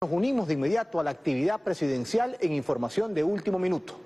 Nos unimos de inmediato a la actividad presidencial en información de último minuto.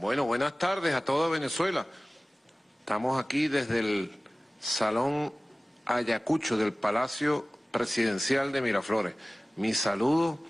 Bueno, buenas tardes a toda Venezuela. Estamos aquí desde el Salón Ayacucho del Palacio Presidencial de Miraflores. Mi saludo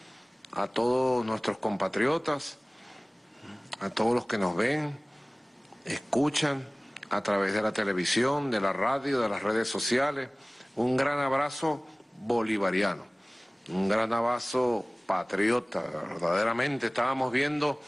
a todos nuestros compatriotas, a todos los que nos ven, escuchan a través de la televisión, de la radio, de las redes sociales. Un gran abrazo bolivariano, un gran abrazo patriota. Verdaderamente estábamos viendo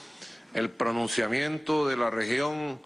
el pronunciamiento de la región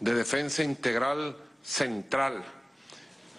de defensa integral central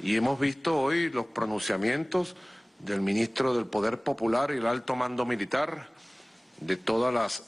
y hemos visto hoy los pronunciamientos del ministro del Poder Popular y el alto mando militar de todas las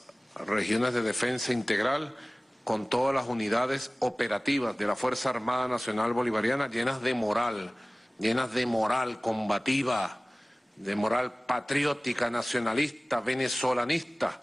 regiones de defensa integral con todas las unidades operativas de la Fuerza Armada Nacional Bolivariana llenas de moral, llenas de moral combativa, de moral patriótica, nacionalista, venezolanista,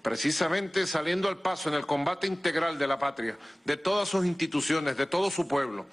precisamente saliendo al paso en el combate integral de la patria, de todas sus instituciones, de todo su pueblo,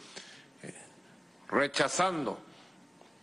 eh, rechazando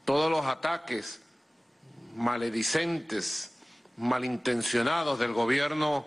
todos los ataques maledicentes, malintencionados del gobierno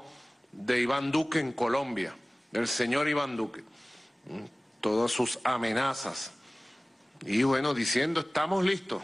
de Iván Duque en Colombia, del señor Iván Duque, todas sus amenazas, y bueno, diciendo, estamos listos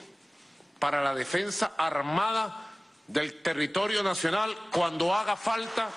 para la defensa armada del territorio nacional cuando haga falta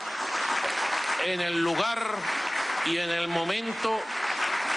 en el lugar y en el momento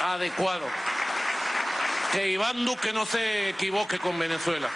adecuado. Que Iván Duque no se equivoque con Venezuela.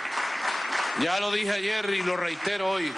Ya lo dije ayer y lo reitero hoy.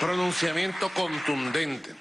Pronunciamiento contundente.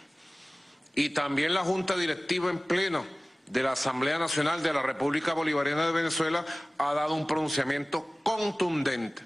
Y también la Junta Directiva en pleno de la Asamblea Nacional de la República Bolivariana de Venezuela ha dado un pronunciamiento contundente,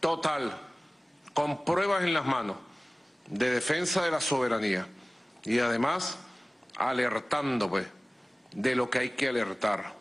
total, con pruebas en las manos, de defensa de la soberanía y además alertando pues, de lo que hay que alertar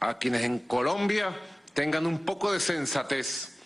a quienes en Colombia tengan un poco de sensatez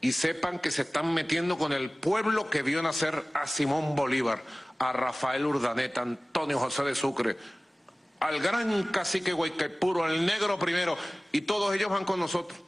y sepan que se están metiendo con el pueblo que vio nacer a Simón Bolívar, a Rafael Urdaneta, Antonio José de Sucre, al gran cacique Guaycaipuro, al negro primero, y todos ellos van con nosotros,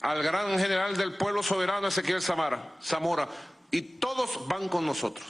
al gran general del pueblo soberano Ezequiel Zamora, Zamora, y todos van con nosotros.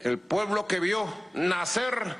El pueblo que vio nacer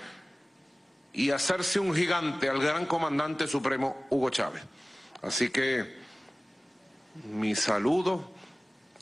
y hacerse un gigante al gran comandante supremo Hugo Chávez. Así que mi saludo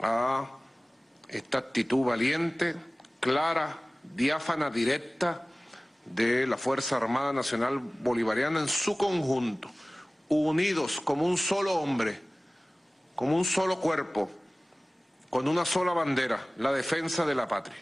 a esta actitud valiente, clara, diáfana, directa, de la Fuerza Armada Nacional Bolivariana en su conjunto, unidos como un solo hombre, como un solo cuerpo, con una sola bandera, la defensa de la patria.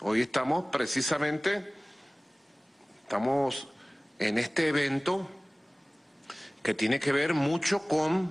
Hoy estamos precisamente, estamos en este evento que tiene que ver mucho con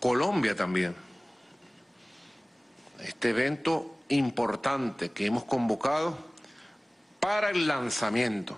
Colombia también. Este evento importante que hemos convocado para el lanzamiento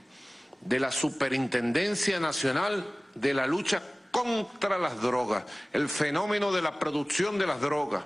de la Superintendencia Nacional de la Lucha contra las Drogas, el fenómeno de la producción de las drogas,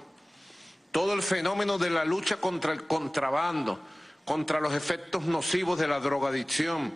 todo el fenómeno de la lucha contra el contrabando, contra los efectos nocivos de la drogadicción,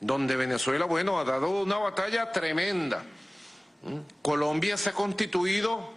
donde Venezuela, bueno, ha dado una batalla tremenda. ¿Mm? Colombia se ha constituido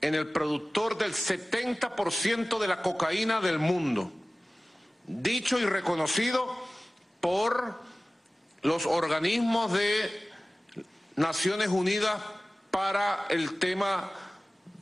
en el productor del 70% de la cocaína del mundo dicho y reconocido por los organismos de Naciones Unidas para el tema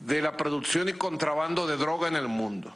de la producción y contrabando de droga en el mundo.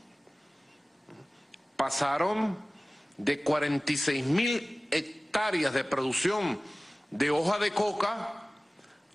Pasaron de 46 mil hectáreas de producción de hoja de coca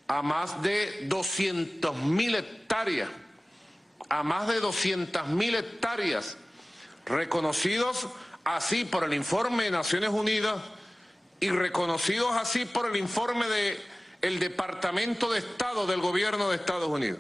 a más de 200 mil hectáreas, a más de 200 mil hectáreas reconocidos así por el informe de Naciones Unidas y reconocidos así por el informe del el Departamento de Estado del Gobierno de Estados Unidos.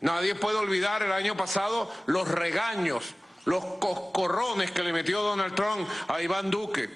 Nadie puede olvidar el año pasado los regaños, los coscorrones que le metió Donald Trump a Iván Duque,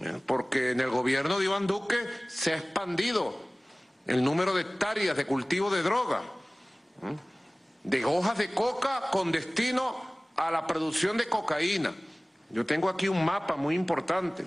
¿eh? porque en el gobierno de Iván Duque se ha expandido el número de hectáreas de cultivo de droga, ¿eh? de hojas de coca con destino a la producción de cocaína. Yo tengo aquí un mapa muy importante,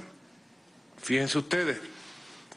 fíjense ustedes,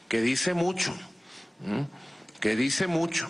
que dice mucho. que dice mucho,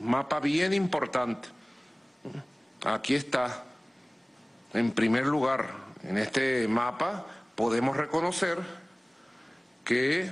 un mapa bien importante. Aquí está, en primer lugar, en este mapa podemos reconocer que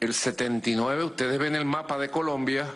el 79, ustedes ven el mapa de Colombia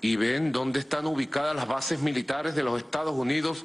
y ven dónde están ubicadas las bases militares de los Estados Unidos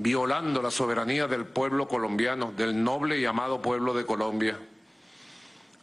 violando la soberanía del pueblo colombiano, del noble y amado pueblo de Colombia.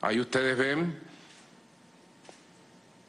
Ahí ustedes ven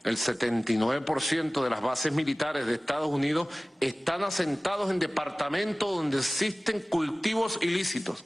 el 79% de las bases militares de Estados Unidos están asentados en departamentos donde existen cultivos ilícitos.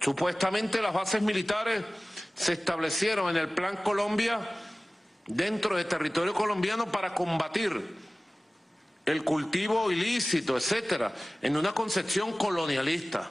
Supuestamente las bases militares se establecieron en el Plan Colombia dentro del territorio colombiano para combatir el cultivo ilícito, etcétera, en una concepción colonialista.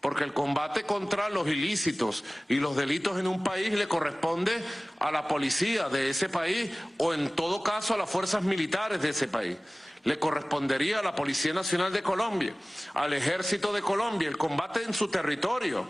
Porque el combate contra los ilícitos y los delitos en un país le corresponde a la policía de ese país o en todo caso a las fuerzas militares de ese país. Le correspondería a la Policía Nacional de Colombia, al Ejército de Colombia, el combate en su territorio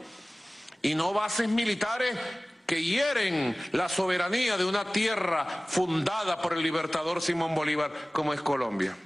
y no bases militares que hieren la soberanía de una tierra fundada por el libertador Simón Bolívar como es Colombia.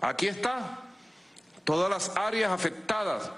Aquí está, todas las áreas afectadas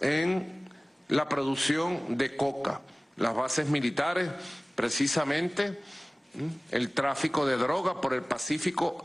en la producción de coca, las bases militares, precisamente el tráfico de droga por el Pacífico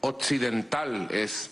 occidental es,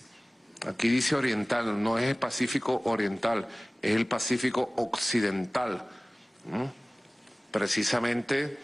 aquí dice oriental, no es el Pacífico oriental, es el Pacífico occidental. Precisamente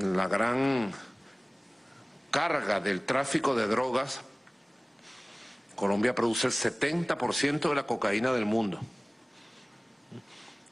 la gran carga del tráfico de drogas, Colombia produce el 70% de la cocaína del mundo.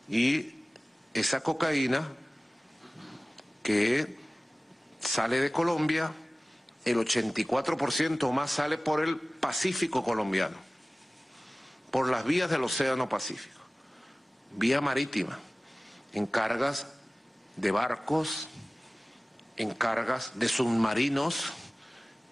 Y esa cocaína que sale de Colombia, el 84% más sale por el Pacífico colombiano, por las vías del Océano Pacífico, vía marítima, en cargas de barcos, en cargas de submarinos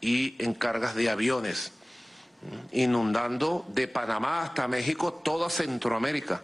y en cargas de aviones, inundando de Panamá hasta México toda Centroamérica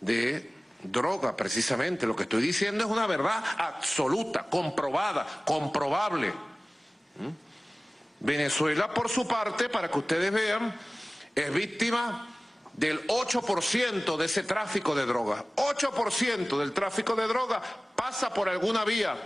de droga, precisamente. Lo que estoy diciendo es una verdad absoluta, comprobada, comprobable. Venezuela, por su parte, para que ustedes vean, es víctima del 8% de ese tráfico de droga. 8% del tráfico de droga pasa por alguna vía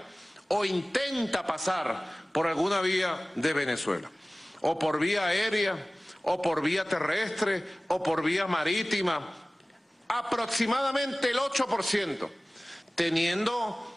o intenta pasar por alguna vía de Venezuela, o por vía aérea, o por vía terrestre, o por vía marítima, aproximadamente el 8%, teniendo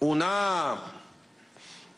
una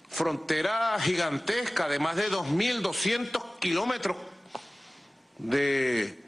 frontera gigantesca de más de 2.200 kilómetros de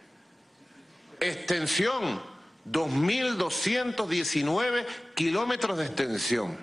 extensión, 2.219 kilómetros de extensión.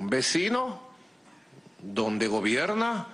Vecino donde gobierna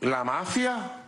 la mafia,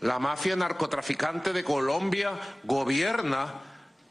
la mafia narcotraficante de Colombia gobierna,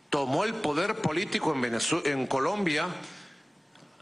tomó el poder político en, en Colombia,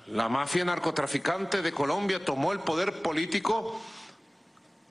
la mafia narcotraficante de Colombia tomó el poder político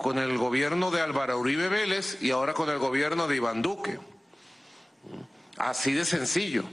con el gobierno de Álvaro Uribe Vélez y ahora con el gobierno de Iván Duque. Así de sencillo.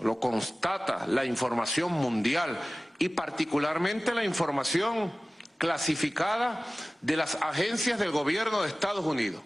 Lo constata la información mundial y particularmente la información clasificada de las agencias del gobierno de Estados Unidos,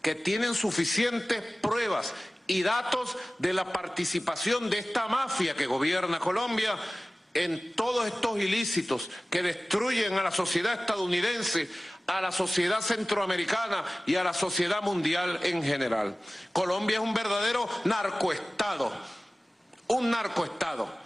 que tienen suficientes pruebas y datos de la participación de esta mafia que gobierna Colombia en todos estos ilícitos que destruyen a la sociedad estadounidense, a la sociedad centroamericana y a la sociedad mundial en general. Colombia es un verdadero narcoestado, un narcoestado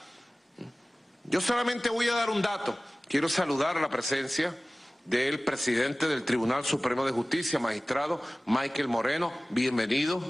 yo solamente voy a dar un dato. Quiero saludar a la presencia del presidente del Tribunal Supremo de Justicia, magistrado Michael Moreno. Bienvenido.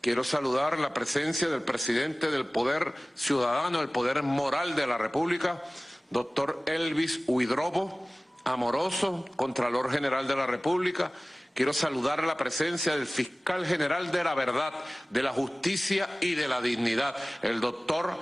Quiero saludar la presencia del presidente del Poder Ciudadano, el Poder Moral de la República, doctor Elvis Huidrobo, amoroso, Contralor General de la República. Quiero saludar la presencia del Fiscal General de la Verdad, de la Justicia y de la Dignidad, el doctor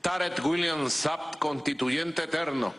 Tarek William Sapp, constituyente eterno.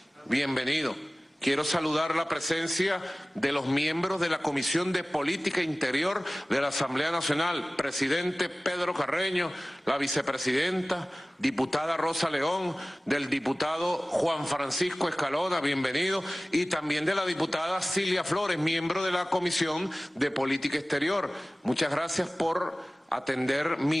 Bienvenido. Quiero saludar la presencia de los miembros de la Comisión de Política Interior de la Asamblea Nacional, presidente Pedro Carreño, la vicepresidenta, diputada Rosa León, del diputado Juan Francisco Escalona, bienvenido, y también de la diputada Silvia Flores, miembro de la Comisión de Política Exterior. Muchas gracias por atender mi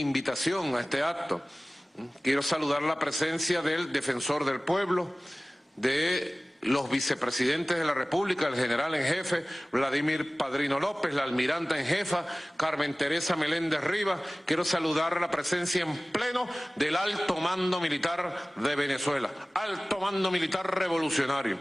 invitación a este acto. Quiero saludar la presencia del defensor del pueblo, de los vicepresidentes de la República, el general en jefe Vladimir Padrino López, la almiranta en jefa Carmen Teresa Meléndez Rivas. Quiero saludar la presencia en pleno del alto mando militar de Venezuela, alto mando militar revolucionario,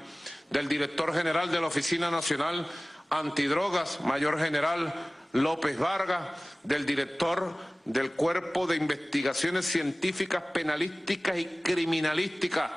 del director general de la Oficina Nacional Antidrogas, mayor general López Vargas, del director del Cuerpo de Investigaciones Científicas, Penalísticas y Criminalísticas,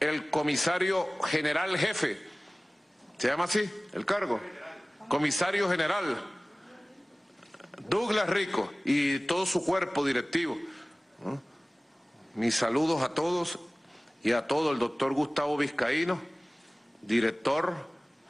el comisario general jefe, ¿se llama así el cargo? Comisario general Douglas Rico y todo su cuerpo directivo. Mis saludos a todos y a todo el doctor Gustavo Vizcaíno, director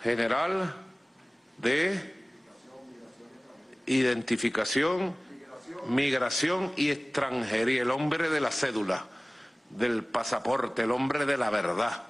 general de identificación, migración y extranjería, el hombre de la cédula del pasaporte, el hombre de la verdad,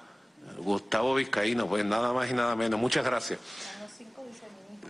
Gustavo Vizcaíno, pues nada más y nada menos. Muchas gracias.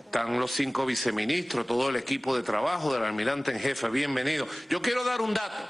Están los cinco viceministros, todo el equipo de trabajo del almirante en jefe, bienvenido. Yo quiero dar un dato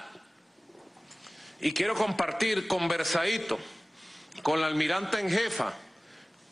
y quiero compartir conversadito con la almirante en jefa,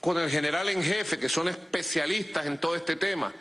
con el general en jefe, que son especialistas en todo este tema,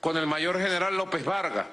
con el mayor general López Vargas.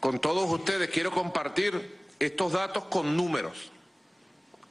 Con todos ustedes quiero compartir estos datos con números,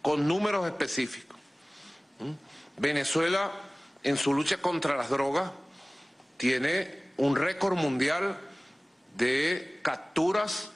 con números específicos. ¿Mm? Venezuela, en su lucha contra las drogas, tiene un récord mundial de capturas,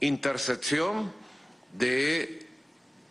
intercepción de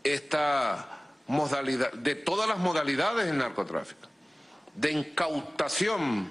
esta modalidad, de todas las modalidades del narcotráfico, de incautación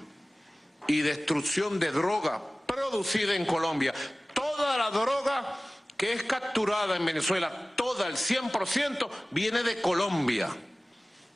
y destrucción de droga producida en Colombia. Toda la droga que es capturada en Venezuela, toda el 100% viene de Colombia.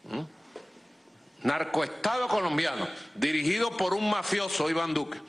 ¿Mm? Narcoestado colombiano, dirigido por un mafioso, Iván Duque.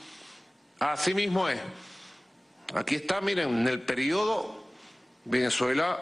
Así mismo es. Aquí está, miren, en el periodo Venezuela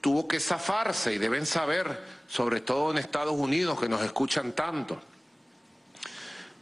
tuvo que zafarse y deben saber, sobre todo en Estados Unidos, que nos escuchan tanto.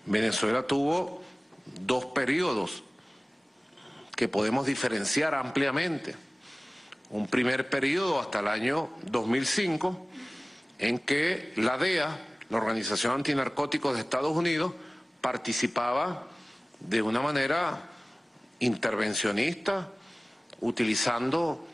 Venezuela tuvo dos periodos que podemos diferenciar ampliamente. Un primer periodo hasta el año 2005 en que la DEA, la Organización Antinarcóticos de Estados Unidos, participaba de una manera intervencionista, utilizando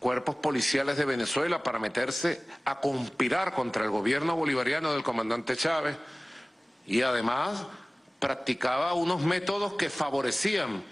cuerpos policiales de Venezuela para meterse a conspirar contra el gobierno bolivariano del comandante Chávez y además practicaba unos métodos que favorecían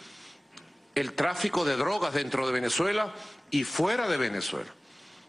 el tráfico de drogas dentro de Venezuela y fuera de Venezuela.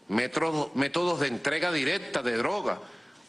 Métodos, de entrega directa de drogas,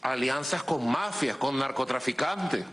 alianzas con mafias, con narcotraficantes.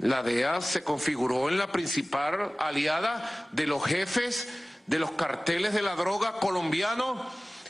La DEA se configuró en la principal aliada de los jefes de los carteles de la droga colombianos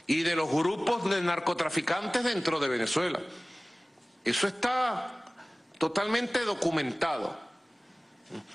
y de los grupos de narcotraficantes dentro de Venezuela. Eso está totalmente documentado.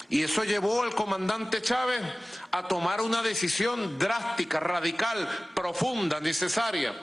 Y eso llevó al comandante Chávez a tomar una decisión drástica, radical, profunda, necesaria,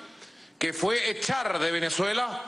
que fue echar de Venezuela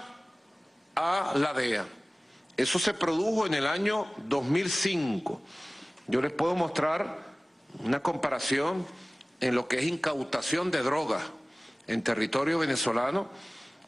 a la DEA. Eso se produjo en el año 2005. Yo les puedo mostrar una comparación en lo que es incautación de drogas en territorio venezolano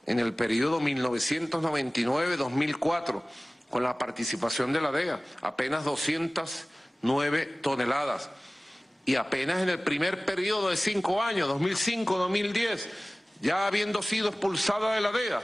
en el periodo 1999-2004 con la participación de la DEA, apenas 209 toneladas. Y apenas en el primer periodo de cinco años, 2005-2010, ya habiendo sido expulsada de la DEA,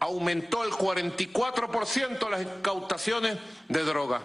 aumentó el 44% las incautaciones de droga.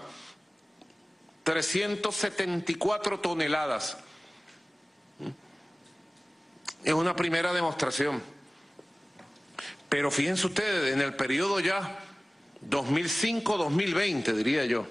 374 toneladas. Es una primera demostración. Pero fíjense ustedes, en el periodo ya 2005-2020, diría yo.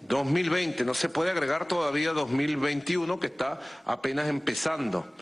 2020, no se puede agregar todavía 2021 que está apenas empezando.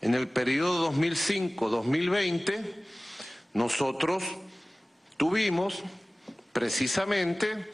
En el periodo 2005-2020 nosotros tuvimos precisamente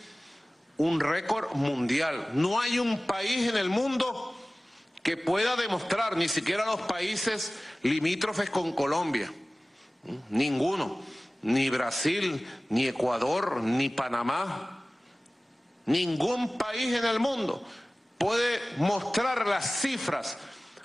un récord mundial. No hay un país en el mundo que pueda demostrar, ni siquiera los países limítrofes con Colombia, ninguno, ni Brasil, ni Ecuador, ni Panamá, ningún país en el mundo puede mostrar las cifras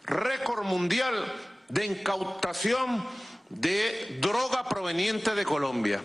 récord mundial de incautación de droga proveniente de Colombia.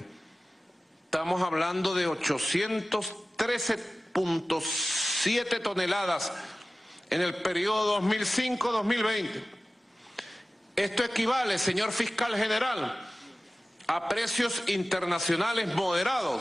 Estamos hablando de 813.7 toneladas en el periodo 2005-2020. Esto equivale, señor fiscal general, a precios internacionales moderados,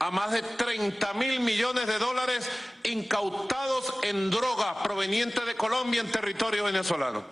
a más de 30 mil millones de dólares incautados en droga proveniente de Colombia en territorio venezolano.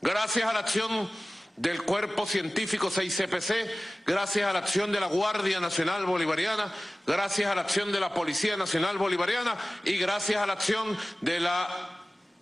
Gracias a la acción del Cuerpo Científico 6CPC, gracias a la acción de la Guardia Nacional Bolivariana, gracias a la acción de la Policía Nacional Bolivariana y gracias a la acción de la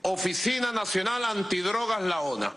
Oficina Nacional Antidrogas La ONA.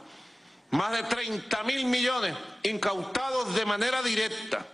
Más de 30 mil millones incautados de manera directa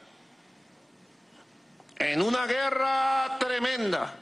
en una guerra tremenda,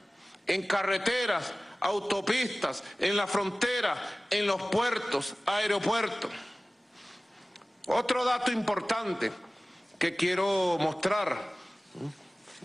en carreteras, autopistas, en la frontera, en los puertos, aeropuertos. Otro dato importante que quiero mostrar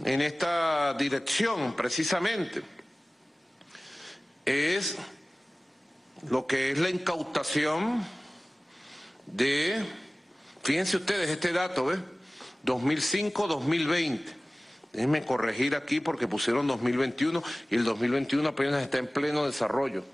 en esta dirección precisamente es lo que es la incautación de, fíjense ustedes este dato, ¿ves? 2005-2020. Déjenme corregir aquí porque pusieron 2021 y el 2021 apenas está en pleno desarrollo,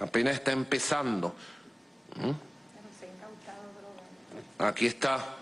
apenas está empezando. Aquí está,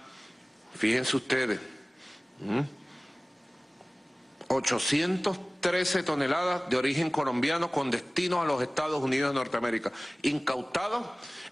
fíjense ustedes, 813 toneladas de origen colombiano con destino a los Estados Unidos de Norteamérica, incautados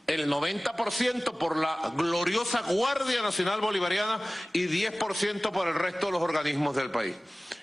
el 90% por la gloriosa Guardia Nacional Bolivariana y 10% por el resto de los organismos del país.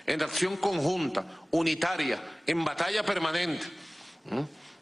En acción conjunta, unitaria, en batalla permanente.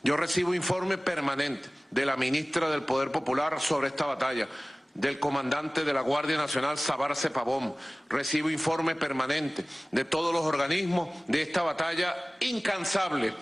Yo recibo informe permanente de la ministra del Poder Popular sobre esta batalla del comandante de la Guardia Nacional Sabarce Pavón. Recibo informe permanente de todos los organismos de esta batalla incansable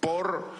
por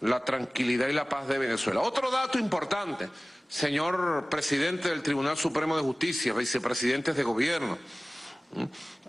la tranquilidad y la paz de Venezuela. Otro dato importante, señor presidente del Tribunal Supremo de Justicia, vicepresidentes de gobierno,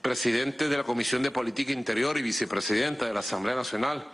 presidente de la Comisión de Política Interior y vicepresidenta de la Asamblea Nacional.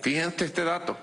Fíjense este dato.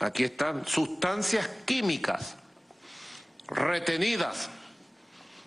Aquí están sustancias químicas retenidas,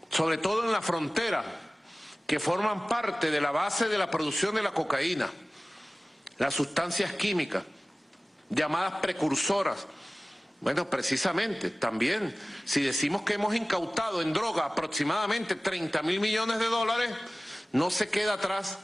sobre todo en la frontera, que forman parte de la base de la producción de la cocaína. Las sustancias químicas, llamadas precursoras. Bueno, precisamente, también, si decimos que hemos incautado en droga aproximadamente 30 mil millones de dólares, no se queda atrás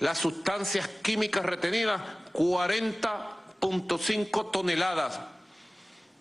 las sustancias químicas retenidas, 40 cinco toneladas.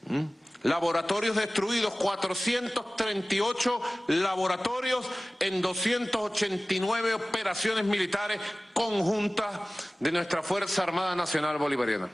¿Mm? Laboratorios destruidos, 438 laboratorios en 289 operaciones militares conjuntas de nuestra Fuerza Armada Nacional Bolivariana.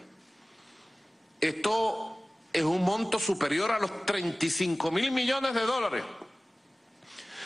Esto es un monto superior a los 35 mil millones de dólares.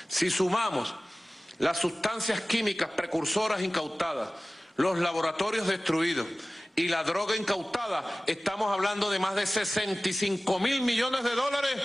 Si sumamos las sustancias químicas precursoras incautadas, los laboratorios destruidos, y la droga incautada, estamos hablando de más de 65 mil millones de dólares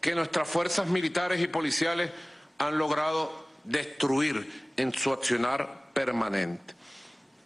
que nuestras fuerzas militares y policiales han logrado destruir en su accionar permanente.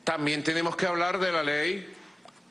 También tenemos que hablar de la ley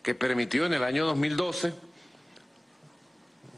que permitió en el año 2012,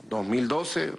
2012,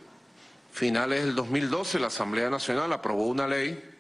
finales del 2012, la Asamblea Nacional aprobó una ley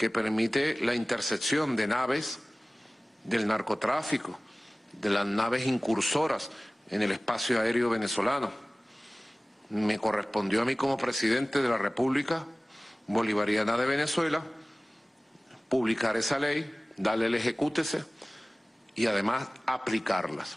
que permite la intersección de naves del narcotráfico, de las naves incursoras en el espacio aéreo venezolano. Me correspondió a mí como presidente de la República Bolivariana de Venezuela publicar esa ley, darle el ejecútese y además aplicarlas.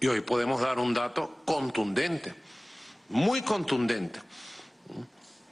Y hoy podemos dar un dato contundente, muy contundente,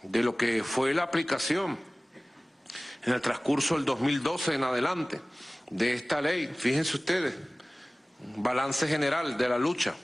de lo que fue la aplicación en el transcurso del 2012 en adelante de esta ley. Fíjense ustedes, balance general de la lucha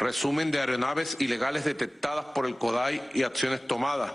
resumen de aeronaves ilegales detectadas por el CODAI y acciones tomadas,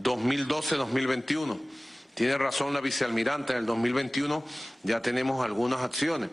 2012-2021. Tiene razón la vicealmirante, en el 2021 ya tenemos algunas acciones.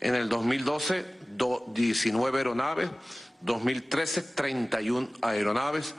En el 2012, 19 aeronaves, 2013, 31 aeronaves,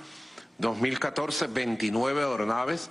2014, 29 aeronaves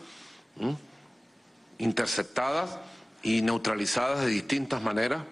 interceptadas y neutralizadas de distintas maneras,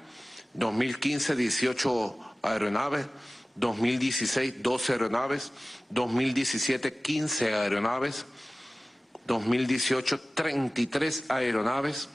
2015, 18 aeronaves, 2016, 12 aeronaves, 2017, 15 aeronaves, 2018, 33 aeronaves,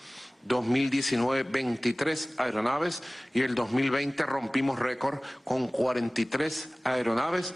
2019 23 aeronaves. Y el 2020 rompimos récord con 43 aeronaves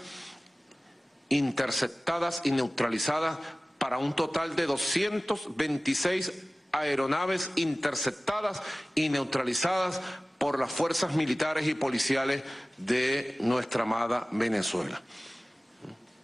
interceptadas y neutralizadas para un total de 226 aeronaves interceptadas y neutralizadas por las fuerzas militares y policiales de nuestra amada Venezuela.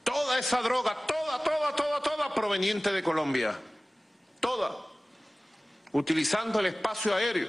Toda esa droga, toda, toda, toda, toda proveniente de Colombia, toda utilizando el espacio aéreo.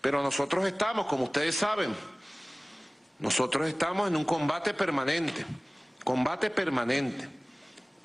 Pero nosotros estamos, como ustedes saben, nosotros estamos en un combate permanente, combate permanente,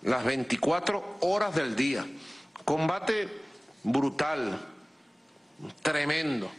las 24 horas del día, combate brutal, tremendo,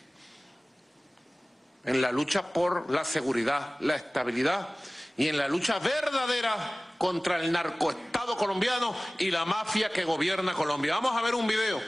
en la lucha por la seguridad, la estabilidad y en la lucha verdadera contra el narcoestado colombiano y la mafia que gobierna Colombia. Vamos a ver un video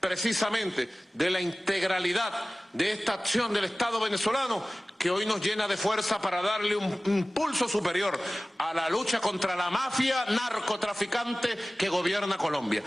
precisamente de la integralidad de esta acción del Estado venezolano que hoy nos llena de fuerza para darle un impulso superior a la lucha contra la mafia narcotraficante que gobierna Colombia.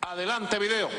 Adelante video.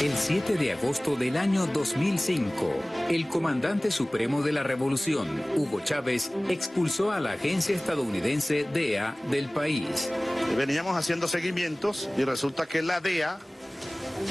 El 7 de agosto del año 2005, el comandante supremo de la revolución, Hugo Chávez, expulsó a la agencia estadounidense DEA del país. Veníamos haciendo seguimientos y resulta que la DEA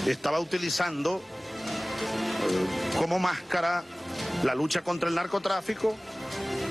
estaba utilizando eh, como máscara la lucha contra el narcotráfico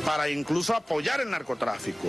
para incluso apoyar el narcotráfico.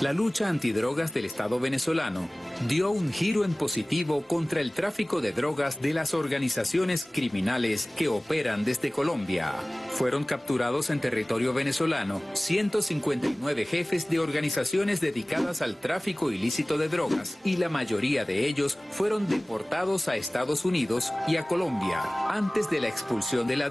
La lucha antidrogas del Estado venezolano dio un giro en positivo contra el tráfico de drogas de las organizaciones criminales que operan desde Colombia. Fueron capturados en territorio venezolano 159 jefes de organizaciones dedicadas al tráfico ilícito de drogas y la mayoría de ellos fueron deportados a Estados Unidos y a Colombia. Antes de la expulsión de la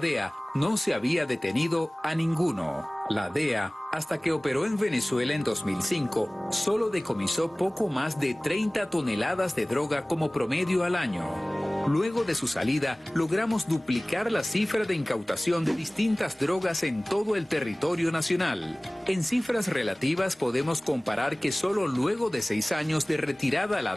DEA, no se había detenido a ninguno. La DEA, hasta que operó en Venezuela en 2005, solo decomisó poco más de 30 toneladas de droga como promedio al año. Luego de su salida, logramos duplicar la cifra de incautación de distintas drogas en todo el territorio nacional. En cifras relativas podemos comparar que solo luego de seis años de retirada a la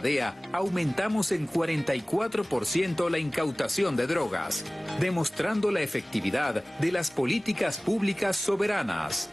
DEA, aumentamos en 44% la incautación de drogas, demostrando la efectividad de las políticas públicas soberanas.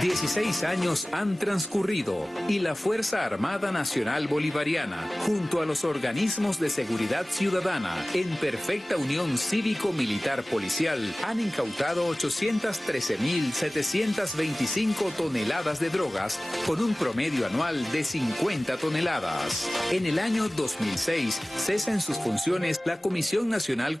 16 años han transcurrido y la Fuerza Armada Nacional Bolivariana, junto a los organismos de seguridad ciudadana, en perfecta unión cívico-militar policial, han incautado 813.725 toneladas de drogas, con un promedio anual de 50 toneladas. En el año 2006 cesa en sus funciones la Comisión Nacional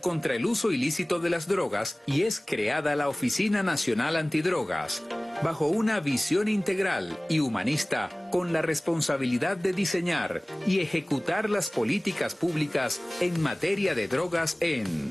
contra el Uso Ilícito de las Drogas y es creada la Oficina Nacional Antidrogas bajo una visión integral y humanista con la responsabilidad de diseñar y ejecutar las políticas públicas en materia de drogas en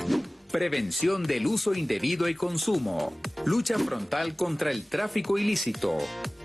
prevención del uso indebido y consumo, lucha frontal contra el tráfico ilícito,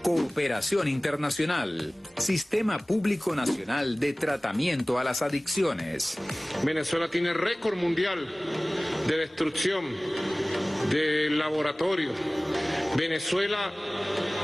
cooperación internacional, sistema público nacional de tratamiento a las adicciones. Venezuela tiene récord mundial de destrucción de laboratorio Venezuela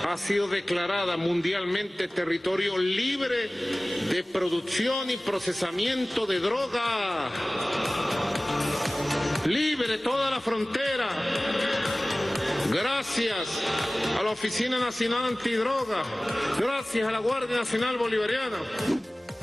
ha sido declarada mundialmente territorio libre de producción y procesamiento de droga. Libre toda la frontera. Gracias a la Oficina Nacional Antidroga. Gracias a la Guardia Nacional Bolivariana.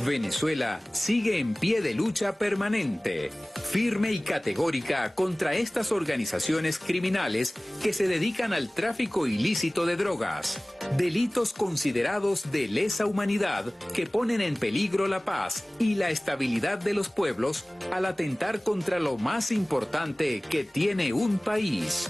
Venezuela sigue en pie de lucha permanente, firme y categórica contra estas organizaciones criminales que se dedican al tráfico ilícito de drogas, delitos considerados de lesa humanidad que ponen en peligro la paz y la estabilidad de los pueblos al atentar contra lo más importante que tiene un país,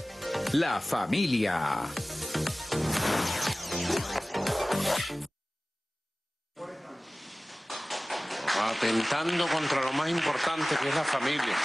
la familia. Atentando contra lo más importante que es la familia.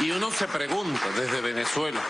Y uno se pregunta desde Venezuela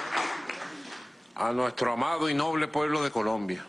a nuestro amado y noble pueblo de Colombia,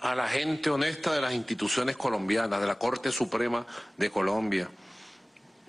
a la gente honesta de las instituciones colombianas, de la Corte Suprema de Colombia,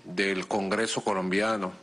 del Congreso colombiano,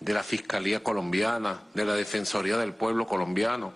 de la Fiscalía colombiana, de la Defensoría del Pueblo colombiano,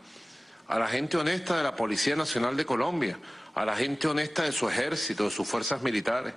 a la gente honesta de la Policía Nacional de Colombia, a la gente honesta de su ejército, de sus fuerzas militares,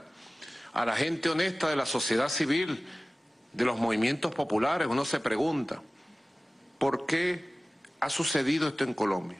a la gente honesta de la sociedad civil, de los movimientos populares. Uno se pregunta, ¿por qué ha sucedido esto en Colombia?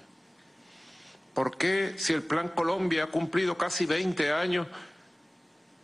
¿Por qué si el Plan Colombia ha cumplido casi 20 años,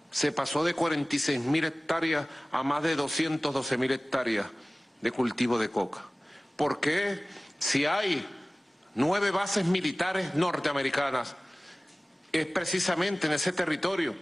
se pasó de 46 mil hectáreas a más de 212 mil hectáreas de cultivo de coca? ¿Por qué si hay nueve bases militares norteamericanas es precisamente en ese territorio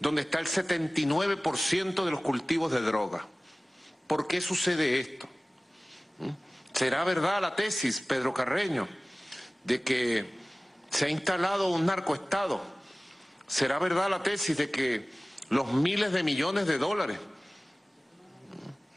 donde está el 79% de los cultivos de droga? ¿Por qué sucede esto? ¿Mm? ¿Será verdad la tesis, Pedro Carreño, de que se ha instalado un narcoestado? ¿Será verdad la tesis de que los miles de millones de dólares,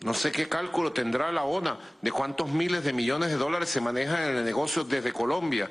no sé qué cálculo tendrá la ONA de cuántos miles de millones de dólares se manejan en el negocio desde Colombia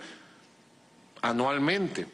anualmente?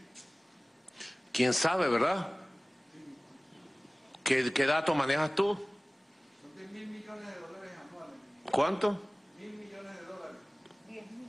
¿Quién sabe, verdad? ¿Qué, qué dato manejas tú? Son mil millones de dólares anuales. ¿Cuánto?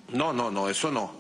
No, no, no, eso no.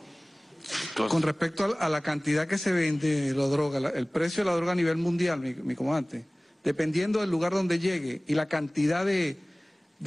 Con respecto a, la cantidad que se vende la droga, el precio de la droga a nivel mundial, mi, comandante, dependiendo del lugar donde llegue y la cantidad de,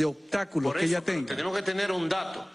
obstáculos que ella tenga. Tenemos que tener un dato.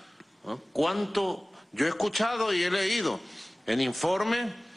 ¿Cuánto? Yo he escuchado y he leído en informe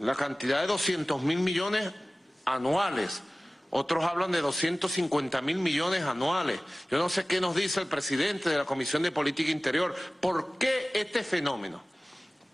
la cantidad de 200 mil millones anuales. Otros hablan de 250 mil millones anuales. Yo no sé qué nos dice el presidente de la Comisión de Política Interior. ¿Por qué este fenómeno?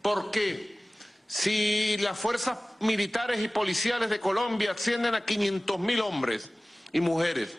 ¿Por qué? Si las fuerzas militares y policiales de Colombia ascienden a 500 mil hombres y mujeres,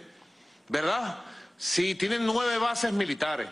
¿verdad? Si tienen nueve bases militares,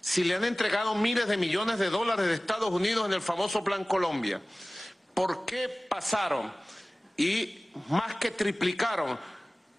si le han entregado miles de millones de dólares de Estados Unidos en el famoso Plan Colombia, ¿por qué pasaron y más que triplicaron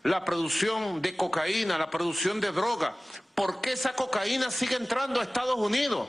la producción de cocaína, la producción de droga. ¿Por qué esa cocaína sigue entrando a Estados Unidos?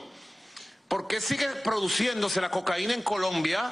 ¿Por qué sigue produciéndose la cocaína en Colombia?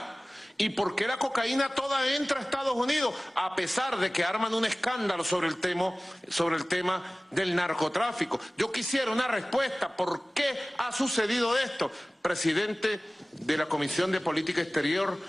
¿Y por qué la cocaína toda entra a Estados Unidos? A pesar de que arman un escándalo sobre el tema, sobre el tema del narcotráfico. Yo quisiera una respuesta. ¿Por qué ha sucedido esto? Presidente de la Comisión de Política Exterior,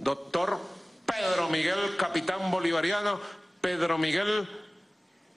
doctor Pedro Miguel, capitán bolivariano, Pedro Miguel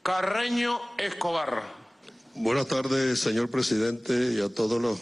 Carreño Escobar. Buenas tardes, señor presidente, y a todos los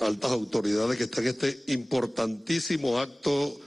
altas autoridades que están en este importantísimo acto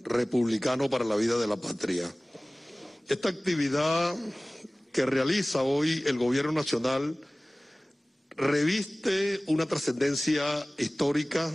republicano para la vida de la patria. Esta actividad que realiza hoy el Gobierno Nacional reviste una trascendencia histórica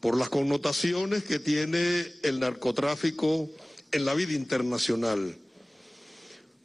por las connotaciones que tiene el narcotráfico en la vida internacional.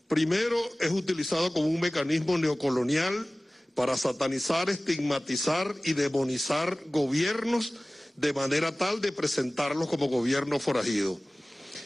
Primero, es utilizado como un mecanismo neocolonial para satanizar, estigmatizar y demonizar gobiernos de manera tal de presentarlos como gobiernos forajidos.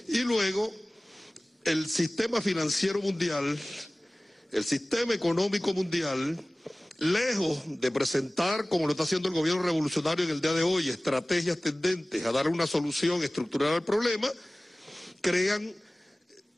Y luego, el sistema financiero mundial, el sistema económico mundial, lejos de presentar, como lo está haciendo el gobierno revolucionario en el día de hoy, estrategias tendentes a dar una solución estructural al problema, crean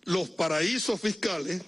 los paraísos fiscales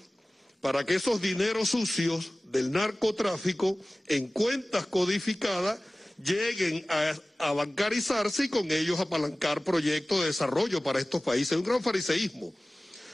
para que esos dineros sucios del narcotráfico en cuentas codificadas lleguen a, bancarizarse y con ellos apalancar proyectos de desarrollo para estos países. Es un gran fariseísmo.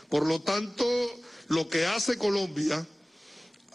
Por lo tanto, lo que hace Colombia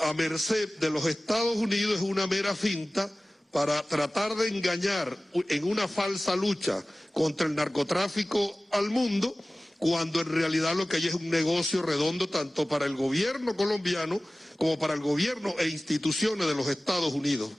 a merced de los Estados Unidos es una mera finta para tratar de engañar en una falsa lucha contra el narcotráfico al mundo cuando en realidad lo que hay es un negocio redondo tanto para el gobierno colombiano como para el gobierno e instituciones de los Estados Unidos,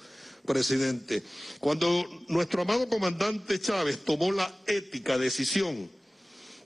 presidente. Cuando nuestro amado comandante Chávez tomó la ética decisión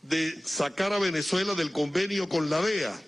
de sacar a Venezuela del convenio con la DEA,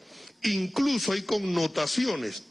incluso hay connotaciones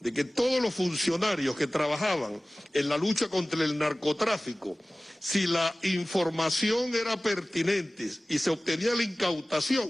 de que todos los funcionarios que trabajaban en la lucha contra el narcotráfico si la información era pertinente y se obtenía la incautación,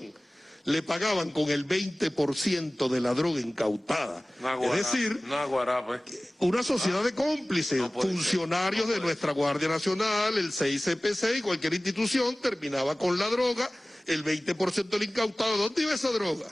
le pagaban con el 20% de la droga incautada. es decir, pues. una sociedad de cómplices, funcionarios de nuestra Guardia Nacional, el CICPC y cualquier institución terminaba con la droga, el 20% del incautado. ¿Dónde iba esa droga?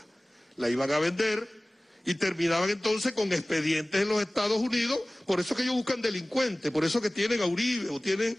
La iban a vender y terminaban entonces con expedientes en los Estados Unidos. Por eso que ellos buscan delincuentes, por eso que tienen a Uribe o tienen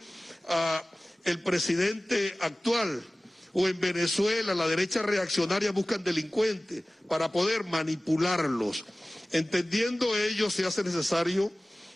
a el presidente actual o en Venezuela la derecha reaccionaria buscan delincuentes para poder manipularlos. Entendiendo ello, se hace necesario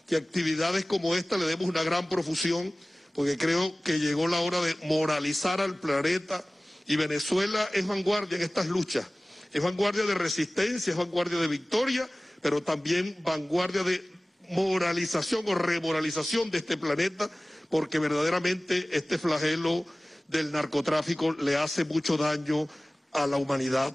que actividades como esta le demos una gran profusión, porque creo que llegó la hora de moralizar al planeta y Venezuela es vanguardia en estas luchas. Es vanguardia de resistencia, es vanguardia de victoria, pero también vanguardia de moralización o remoralización de este planeta porque verdaderamente este flagelo del narcotráfico le hace mucho daño a la humanidad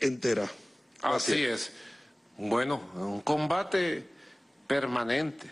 entera. Así es. Bueno, un combate permanente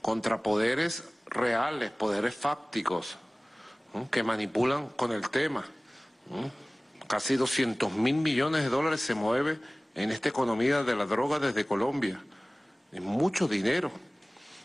contra poderes reales, poderes fácticos, que manipulan con el tema. Casi 200 mil millones de dólares se mueve en esta economía de la droga desde Colombia. Es mucho dinero.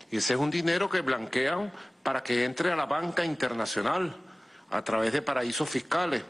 Y ese es un dinero que blanquean para que entre a la banca internacional a través de paraísos fiscales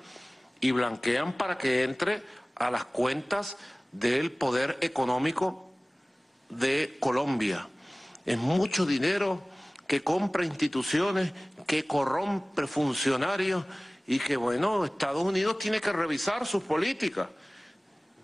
y blanquean para que entre a las cuentas del poder económico de Colombia. Es mucho dinero que compra instituciones, que corrompe funcionarios y que, bueno, Estados Unidos tiene que revisar sus políticas.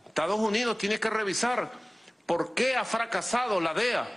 Estados Unidos tiene que revisar por qué ha fracasado la DEA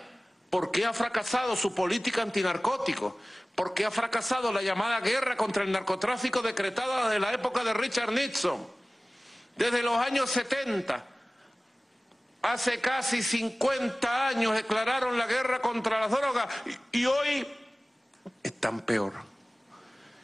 ¿Por qué ha fracasado su política antinarcótico? ¿Por qué ha fracasado la llamada guerra contra el narcotráfico decretada desde la época de Richard Nixon? Desde los años 70, hace casi 50 años declararon la guerra contra las drogas y, hoy están peor.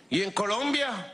Y en Colombia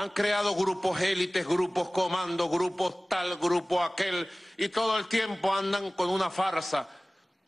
han creado grupos élites, grupos comando, grupos tal, grupo aquel, y todo el tiempo andan con una farsa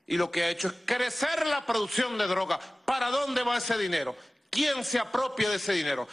y lo que ha hecho es crecer la producción de droga. ¿Para dónde va ese dinero? ¿Quién se apropia de ese dinero?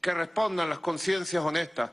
Que respondan las conciencias honestas,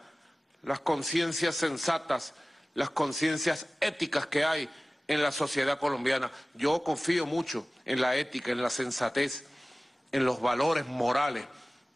las conciencias sensatas, las conciencias éticas que hay en la sociedad colombiana. Yo confío mucho en la ética, en la sensatez, en los valores morales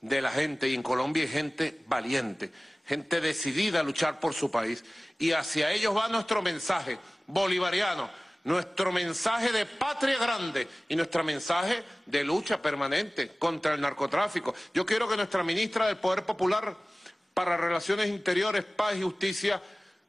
de la gente y en Colombia hay gente valiente, gente decidida a luchar por su país y hacia ellos va nuestro mensaje bolivariano nuestro mensaje de patria grande y nuestro mensaje de lucha permanente contra el narcotráfico. Yo quiero que nuestra ministra del Poder Popular para Relaciones Interiores, Paz y Justicia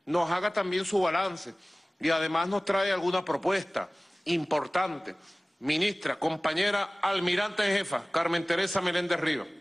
nos haga también su balance y además nos trae alguna propuesta importante. Ministra, compañera almirante en jefa, Carmen Teresa Meléndez Río.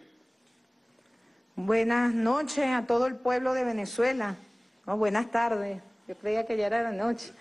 Buenas noches a todo el pueblo de Venezuela. buenas tardes, yo creía que ya era la noche.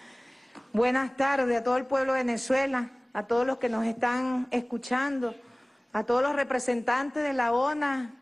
Buenas tardes a todo el pueblo de Venezuela, a todos los que nos están escuchando, a todos los representantes de la ONA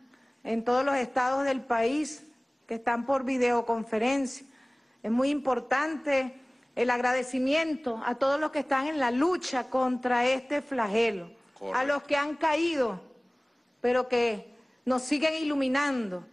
en todos los estados del país que están por videoconferencia. Es muy importante el agradecimiento a todos los que están en la lucha contra este flagelo, a los que han caído, pero que nos siguen iluminando,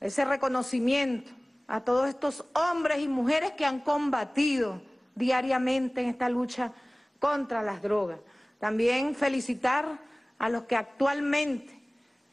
ese reconocimiento a todos estos hombres y mujeres que han combatido diariamente en esta lucha contra las drogas. También felicitar a los que actualmente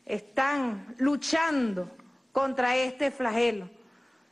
están luchando contra este flagelo,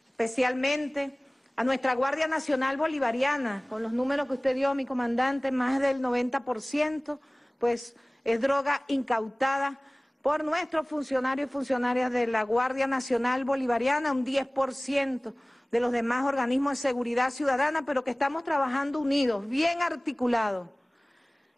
especialmente a nuestra Guardia Nacional Bolivariana, con los números que usted dio, mi comandante, más del 90%, pues es droga incautada por nuestros funcionarios y funcionarias de la Guardia Nacional Bolivariana, un 10% de los demás organismos de seguridad ciudadana, pero que estamos trabajando unidos, bien articulados.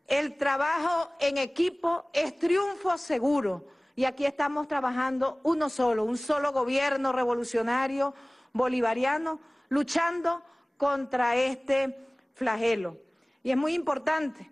El trabajo en equipo es triunfo seguro y aquí estamos trabajando uno solo, un solo gobierno revolucionario bolivariano luchando contra este flagelo. Y es muy importante,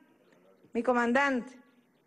mi comandante,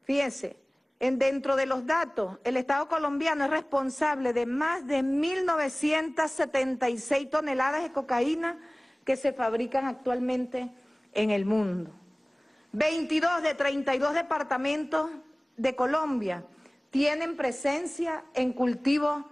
fíjense, dentro de los datos, el Estado colombiano es responsable de más de 1.976 toneladas de cocaína que se fabrican actualmente en el mundo. 22 de 32 departamentos de Colombia tienen presencia en cultivo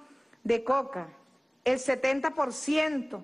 de coca. el 70%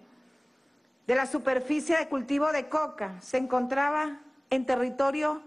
de la superficie de cultivo de coca se encontraba en territorio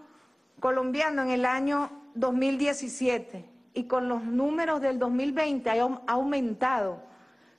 colombiano en el año 2017 y con los números del 2020 ha aumentado.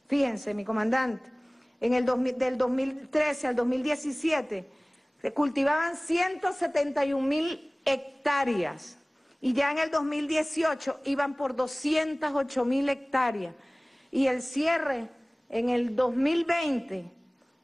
Fíjense, mi comandante, en el del 2013 al 2017 se cultivaban 171 mil hectáreas y ya en el 2018 iban por 208 mil hectáreas y el cierre en el 2020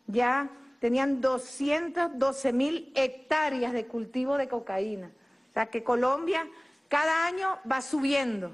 ya tenían 212 mil hectáreas de cultivo de cocaína. Sea que Colombia cada año va subiendo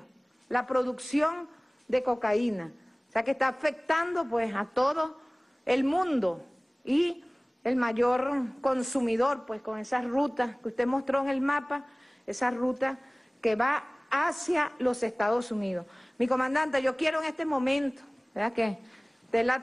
la producción de cocaína. O sea que está afectando pues a todo el mundo y el mayor consumidor pues con esas rutas que usted mostró en el mapa, esa ruta que va hacia los Estados Unidos. Mi comandante, yo quiero en este momento, ¿verdad que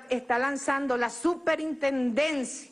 está lanzando la superintendencia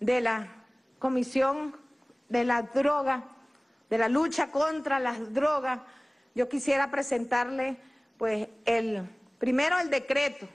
de la Comisión de la Droga, de la lucha contra las drogas, yo quisiera presentarle, pues, el, primero el decreto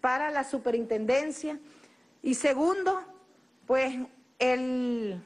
para la superintendencia y segundo, pues, el,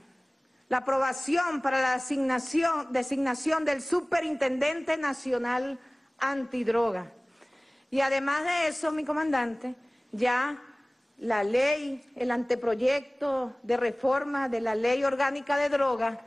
la aprobación para la asignación, designación del Superintendente Nacional Antidroga. Y además de eso, mi comandante, ya la ley, el anteproyecto de reforma de la ley orgánica de drogas,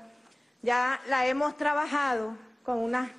ya la hemos trabajado con unas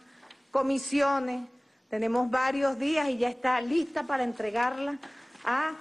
comisiones, tenemos varios días y ya está lista para entregarla a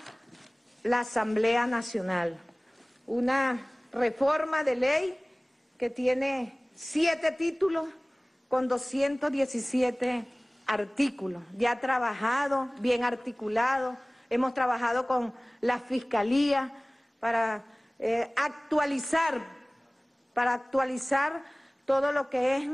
la Asamblea Nacional. Una reforma de ley que tiene siete títulos con 217 artículos, ya trabajado, bien articulado, hemos trabajado con la Fiscalía para eh, actualizar, para actualizar todo lo que es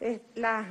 eh, las,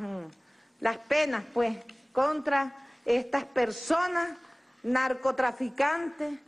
las penas, pues, contra estas personas, narcotraficantes,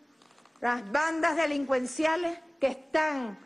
las bandas delincuenciales que están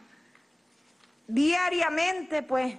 diariamente, pues,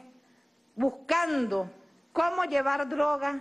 buscando cómo llevar droga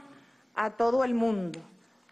a todo el mundo.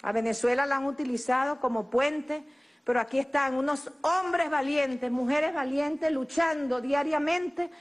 A Venezuela la han utilizado como puente, pero aquí están unos hombres valientes, mujeres valientes, luchando diariamente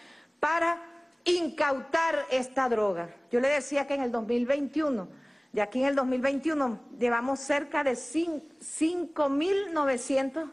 para incautar esta droga. Yo le decía que en el 2021, y aquí en el 2021 llevamos cerca de 5.900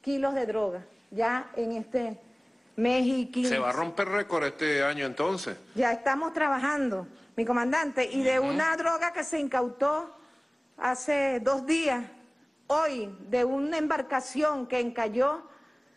kilos de droga, ya en este mes y 15. ¿Se va a romper récord este año entonces? Ya estamos trabajando mi comandante, y de una droga que se incautó hace dos días, hoy, de una embarcación que encalló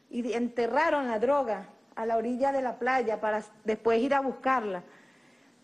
y enterraron la droga a la orilla de la playa para después ir a buscarla.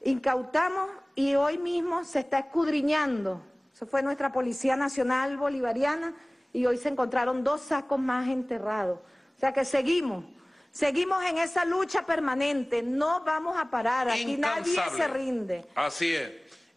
Incautamos y hoy mismo se está escudriñando. Eso fue nuestra Policía Nacional Bolivariana y hoy se encontraron dos sacos más enterrados. O sea que seguimos. Seguimos en esa lucha permanente, no vamos a parar, aquí nadie se rinde. Así es,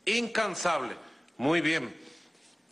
incansable. Muy bien,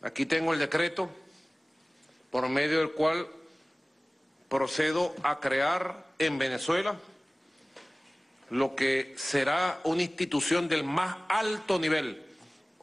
aquí tengo el decreto por medio del cual procedo a crear en Venezuela lo que será una institución del más alto nivel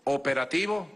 operativo,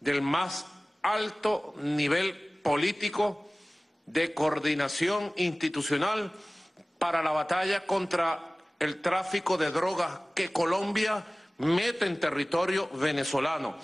del más alto nivel político, de coordinación institucional, para la batalla contra el tráfico de drogas que Colombia mete en territorio venezolano.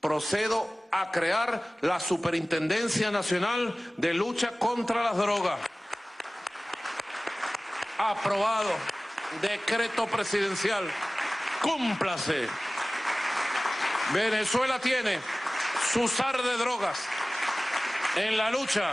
Procedo a crear la Superintendencia Nacional de Lucha contra las Drogas. Aprobado. Decreto presidencial. Cúmplase. Venezuela tiene su SAR de drogas en la lucha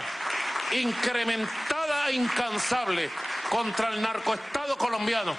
incrementada e incansable contra el narcoestado colombiano.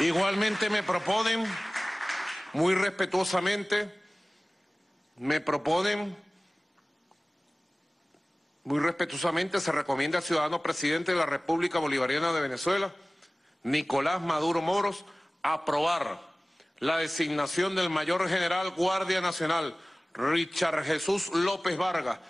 Igualmente me proponen, muy respetuosamente, me proponen, muy respetuosamente se recomienda al ciudadano presidente de la República Bolivariana de Venezuela, Nicolás Maduro Moros, aprobar la designación del mayor general Guardia Nacional, Richard Jesús López Vargas,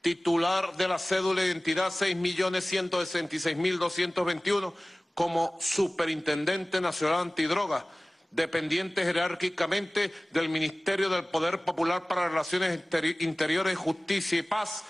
titular de la cédula de identidad 6.166.221 como Superintendente Nacional Antidroga, dependiente jerárquicamente del Ministerio del Poder Popular para Relaciones Interiores, Justicia y Paz,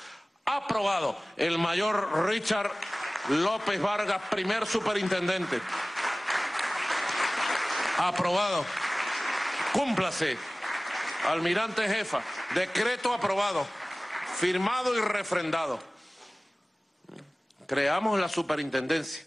aprobado el mayor Richard López Vargas, primer superintendente. Aprobado. Cúmplase. Almirante Jefa, decreto aprobado, firmado y refrendado. Creamos la superintendencia.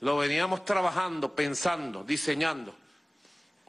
Lo veníamos trabajando, pensando, diseñando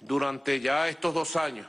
durante ya estos dos años.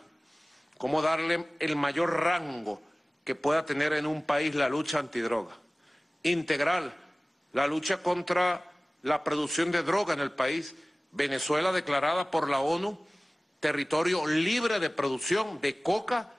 Cómo darle el mayor rango que pueda tener en un país la lucha antidroga. Integral, la lucha contra la producción de droga en el país. Venezuela declarada por la ONU territorio libre de producción de coca,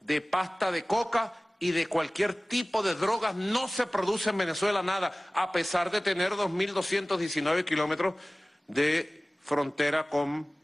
de pasta de coca y de cualquier tipo de drogas. No se produce en Venezuela nada, a pesar de tener 2.219 kilómetros de frontera con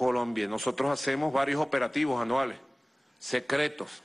Colombia. Nosotros hacemos varios operativos anuales, secretos,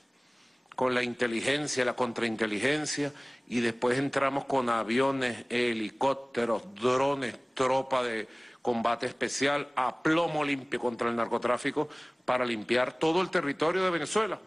con la inteligencia, la contrainteligencia, y después entramos con aviones, helicópteros, drones, tropa de combate especial a plomo limpio contra el narcotráfico para limpiar todo el territorio de Venezuela.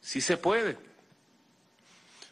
Sí se puede.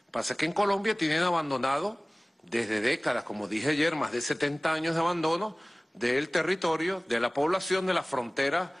Pasa que en Colombia tienen abandonado desde décadas, como dije ayer, más de 70 años de abandono del territorio, de la población de la frontera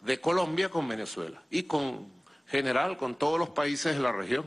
de Colombia con Venezuela y con general con todos los países de la región.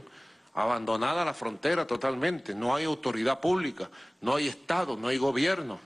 Abandonada la frontera totalmente, no hay autoridad pública, no hay Estado, no hay gobierno.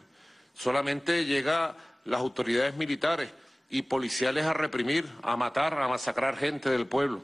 Solamente llegan las autoridades militares y policiales a reprimir, a matar, a masacrar gente del pueblo.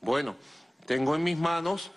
Bueno, tengo en mis manos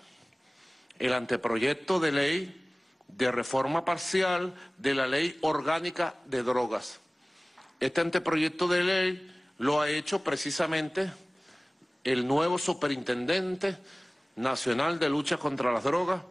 el anteproyecto de ley de reforma parcial de la ley orgánica de drogas. Este anteproyecto de ley lo ha hecho precisamente el nuevo superintendente nacional de lucha contra las drogas,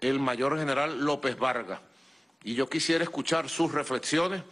el mayor general López Vargas. Y yo quisiera escuchar sus reflexiones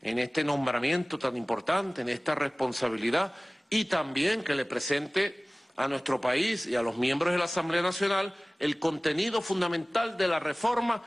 en este nombramiento tan importante, en esta responsabilidad, y también que le presente a nuestro país y a los miembros de la Asamblea Nacional el contenido fundamental de la reforma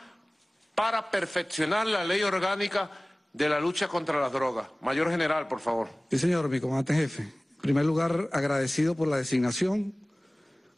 para perfeccionar la ley orgánica de la lucha contra las drogas. Mayor General, por favor. Sí, señor, mi comandante jefe. En primer lugar, agradecido por la designación.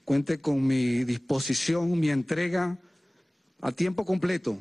Cuente con mi disposición, mi entrega a tiempo completo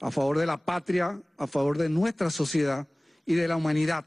a favor de la patria, a favor de nuestra sociedad y de la humanidad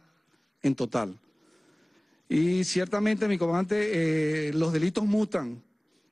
en total. Y ciertamente, mi comandante, eh, los delitos mutan.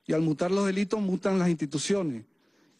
Y al mutar los delitos mutan las instituciones.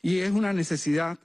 Y es una necesidad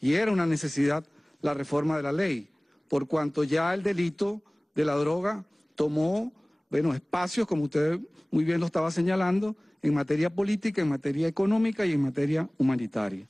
y era una necesidad la reforma de la ley, por cuanto ya el delito de la droga tomó, bueno, espacios, como usted muy bien lo estaba señalando, en materia política, en materia económica y en materia humanitaria.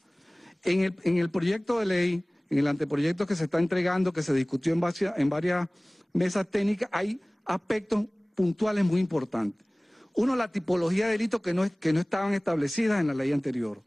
En el, en el proyecto de ley, en el anteproyecto que se está entregando, que se discutió en, en varias mesas técnicas, hay aspectos puntuales muy importantes. Uno, la tipología de delitos que no, que no estaban establecidas en la ley anterior.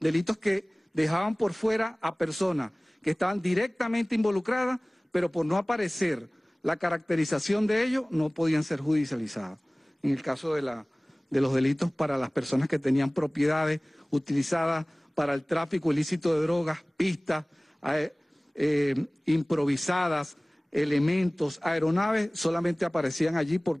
Delitos que dejaban por fuera a personas que estaban directamente involucradas, pero por no aparecer la caracterización de ellos, no podían ser judicializadas. En el caso de, la, de los delitos para las personas que tenían propiedades utilizadas para el tráfico ilícito de drogas, pistas eh, eh, improvisadas, elementos, aeronaves, solamente aparecían allí, por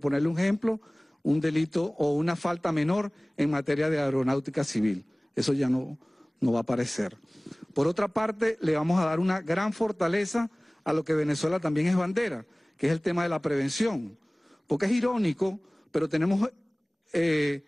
ponerle un ejemplo, un delito o una falta menor en materia de aeronáutica civil. Eso ya no, no va a aparecer. Por otra parte, le vamos a dar una gran fortaleza a lo que Venezuela también es bandera, que es el tema de la prevención. Porque es irónico, pero tenemos eh,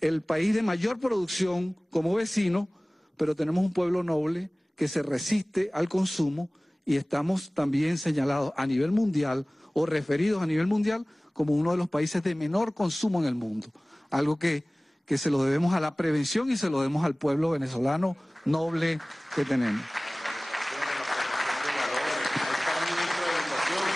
el país de mayor producción como vecino, pero tenemos un pueblo noble que se resiste al consumo y estamos también señalados a nivel mundial o referidos a nivel mundial como uno de los países de menor consumo en el mundo. Algo que que se lo debemos a la prevención y se lo debemos al pueblo venezolano noble que tenemos.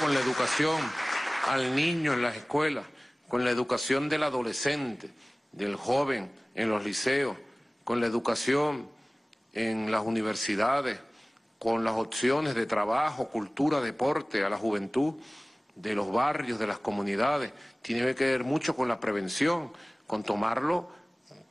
Con la educación al niño en las escuelas, con la educación del adolescente, del joven en los liceos, con la educación en las universidades, con las opciones de trabajo, cultura, deporte a la juventud de los barrios, de las comunidades, tiene que ver mucho con la prevención, con tomarlo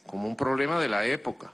como un problema de la época.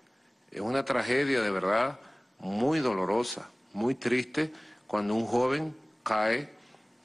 Es una tragedia de verdad muy dolorosa, muy triste cuando un joven cae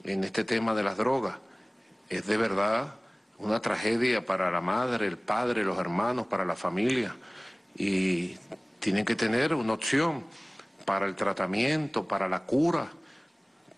en este tema de las drogas. Es de verdad una tragedia para la madre, el padre, los hermanos, para la familia. Y tienen que tener una opción para el tratamiento, para la cura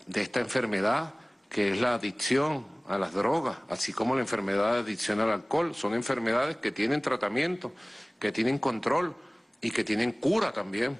de esta enfermedad que es la adicción a las drogas, así como la enfermedad de adicción al alcohol. Son enfermedades que tienen tratamiento, que tienen control y que tienen cura también.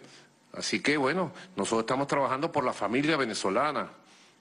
Así que bueno, nosotros estamos trabajando por la familia venezolana,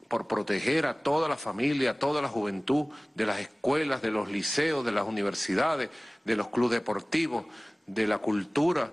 por proteger a toda la familia, a toda la juventud, de las escuelas, de los liceos, de las universidades, de los clubes deportivos, de la cultura,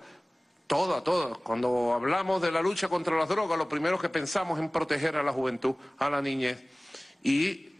toda, toda. Cuando hablamos de la lucha contra las drogas, lo primero que pensamos es en proteger a la juventud, a la niñez y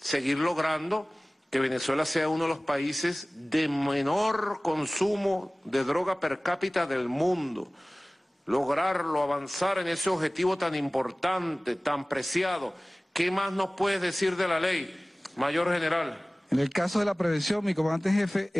seguir logrando que Venezuela sea uno de los países de menor consumo de droga per cápita del mundo. Lograrlo, avanzar en ese objetivo tan importante, tan preciado. ¿Qué más nos puedes decir de la ley, mayor general? En el caso de la prevención, mi comandante jefe,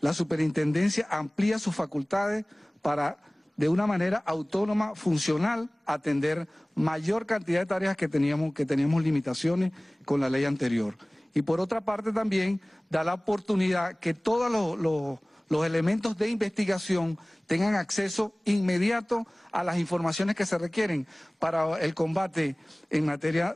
la superintendencia amplía sus facultades para, de una manera autónoma, funcional, atender mayor cantidad de tareas que teníamos, que teníamos limitaciones con la ley anterior. Y por otra parte también da la oportunidad que todos los, elementos de investigación tengan acceso inmediato a las informaciones que se requieren para el combate en materia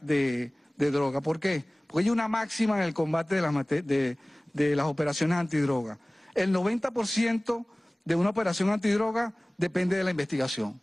de, droga. ¿Por qué? Porque hay una máxima en el combate de las, operaciones antidroga. El 90% de una operación antidroga depende de la investigación.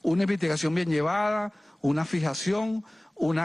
Una investigación bien llevada, una fijación, un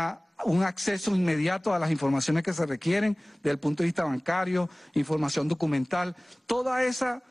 acceso inmediato a las informaciones que se requieren desde el punto de vista bancario, información documental, toda esa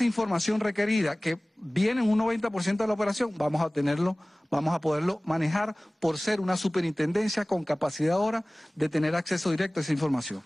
información requerida que viene en un 90% de la operación, vamos a tenerlo, vamos a poderlo manejar por ser una superintendencia con capacidad ahora de tener acceso directo a esa información.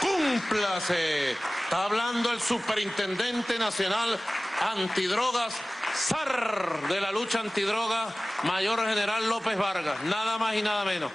Cúmplase. Está hablando el superintendente nacional antidrogas zar de la lucha antidroga, Mayor General López Vargas, nada más y nada menos.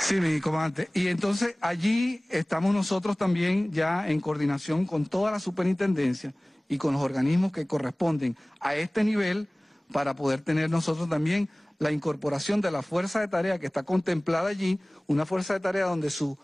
Sí, mi comandante. Y entonces allí estamos nosotros también ya en coordinación con toda la superintendencia y con los organismos que corresponden a este nivel para poder tener nosotros también la incorporación de la fuerza de tarea que está contemplada allí, una fuerza de tarea donde su,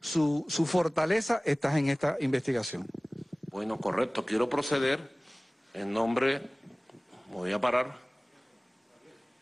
su, su fortaleza está en esta investigación. Bueno, correcto. Quiero proceder en nombre, voy a parar,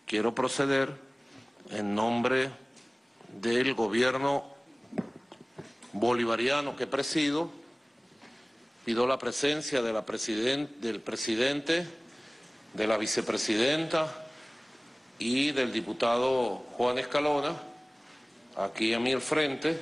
quiero proceder en nombre del gobierno bolivariano que presido, pido la presencia de la del presidente, de la vicepresidenta y del diputado Juan Escalona, aquí a mi frente,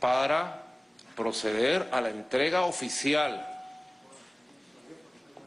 para proceder a la entrega oficial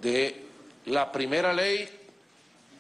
de la primera ley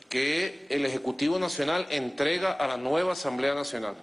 que el Ejecutivo Nacional entrega a la nueva Asamblea Nacional,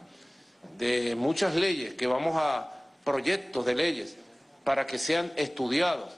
de muchas leyes que vamos a, proyectos de leyes, para que sean estudiados.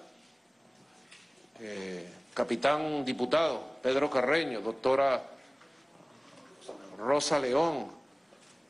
Eh, capitán diputado Pedro Carreño, doctora Rosa León,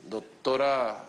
doctora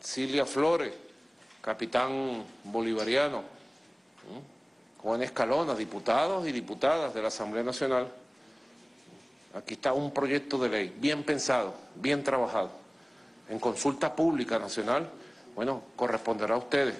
Silvia Flores, capitán bolivariano. Juan Escalona, diputados y diputadas de la Asamblea Nacional, aquí está un proyecto de ley bien pensado, bien trabajado, en consulta pública nacional, bueno, corresponderá a ustedes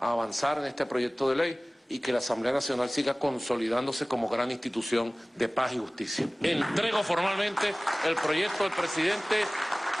avanzar en este proyecto de ley y que la Asamblea Nacional siga consolidándose como gran institución de paz y justicia. Entrego formalmente el proyecto del presidente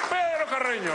Pedro Carreño.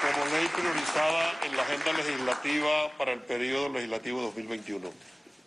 como ley priorizada en la agenda legislativa para el periodo legislativo 2021.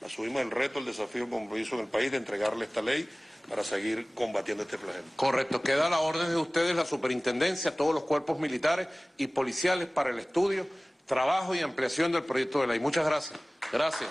Asumimos el reto, el desafío, compromiso en el país de entregarle esta ley para seguir combatiendo este flagelo. Correcto. Queda la orden de ustedes la superintendencia, todos los cuerpos militares y policiales para el estudio, trabajo y ampliación del proyecto de ley. Muchas gracias. Gracias.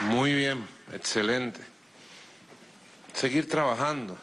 Muy bien, excelente seguir trabajando.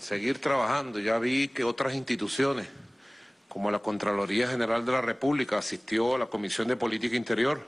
Seguir trabajando. Ya vi que otras instituciones, como la Contraloría General de la República, asistió a la Comisión de Política Interior.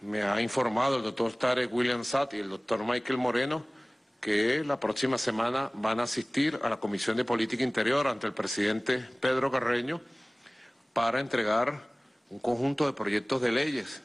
Me ha informado el doctor Tarek William Satt y el doctor Michael Moreno que la próxima semana van a asistir a la Comisión de Política Interior ante el presidente Pedro Carreño para entregar un conjunto de proyectos de leyes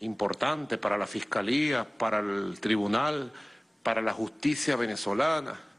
importantes para la Fiscalía, para el Tribunal, para la justicia venezolana.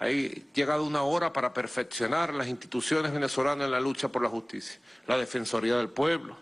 Ha llegado una hora para perfeccionar las instituciones venezolanas en la lucha por la justicia, la Defensoría del Pueblo.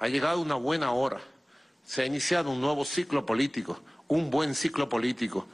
Ha llegado una buena hora. Se ha iniciado un nuevo ciclo político, un buen ciclo político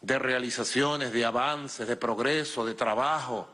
de realizaciones, de avances, de progreso, de trabajo,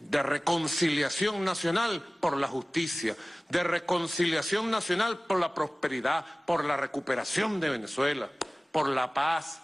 de reconciliación nacional por la justicia, de reconciliación nacional por la prosperidad, por la recuperación de Venezuela, por la paz,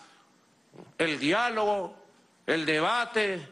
el diálogo, el debate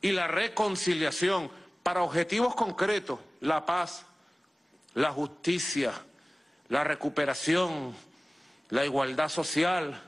y la reconciliación para objetivos concretos, la paz, la justicia, la recuperación, la igualdad social,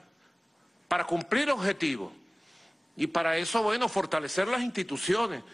para cumplir objetivos. Y para eso, bueno, fortalecer las instituciones.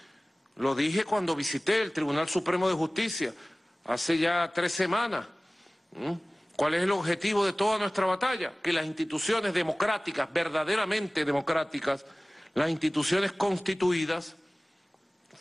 Lo dije cuando visité el Tribunal Supremo de Justicia hace ya tres semanas. ¿Cuál es el objetivo de toda nuestra batalla? Que las instituciones democráticas, verdaderamente democráticas, las instituciones constituidas,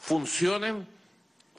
funcionen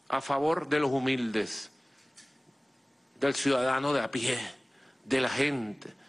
a favor de los humildes, del ciudadano de a pie, de la gente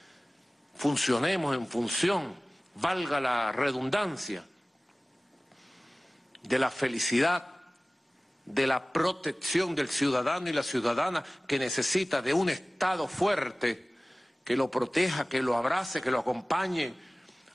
funcionemos en función, valga la redundancia, de la felicidad, de la protección del ciudadano y la ciudadana que necesita de un Estado fuerte que lo proteja, que lo abrace, que lo acompañe,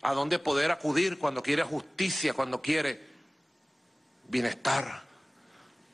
a donde poder acudir cuando quiere justicia, cuando quiere bienestar.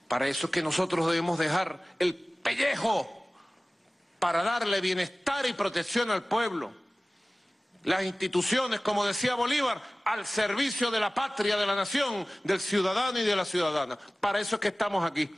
Para eso es que nosotros debemos dejar el pellejo para darle bienestar y protección al pueblo las instituciones, como decía Bolívar, al servicio de la patria, de la nación, del ciudadano y de la ciudadana. Para eso es que estamos aquí,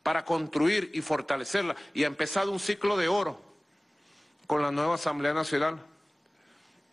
para construir y fortalecerla. Y ha empezado un ciclo de oro con la nueva Asamblea Nacional.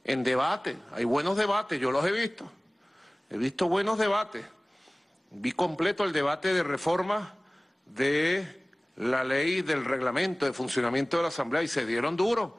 En debate, hay buenos debates, yo los he visto. He visto buenos debates. Vi completo el debate de reforma de la ley del reglamento de funcionamiento de la Asamblea y se dieron duro.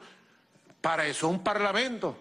Para eso es un parlamento,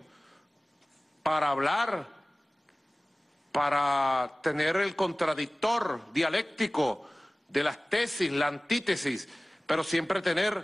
para hablar, para tener el contradictor dialéctico de las tesis, la antítesis, pero siempre tener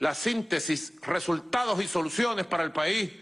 la síntesis, resultados y soluciones para el país.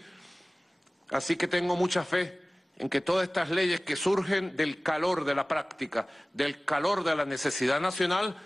Así que tengo mucha fe en que todas estas leyes que surgen del calor de la práctica, del calor de la necesidad nacional,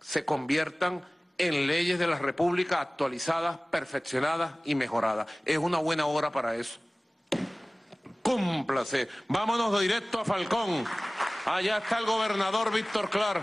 se conviertan en leyes de la República actualizadas, perfeccionadas y mejoradas. Es una buena hora para eso. Cúmplase. Vámonos directo a Falcón. Allá está el gobernador Víctor Clar.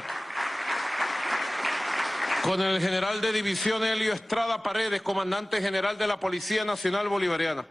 Con el general de división Helio Estrada Paredes, comandante general de la Policía Nacional Bolivariana.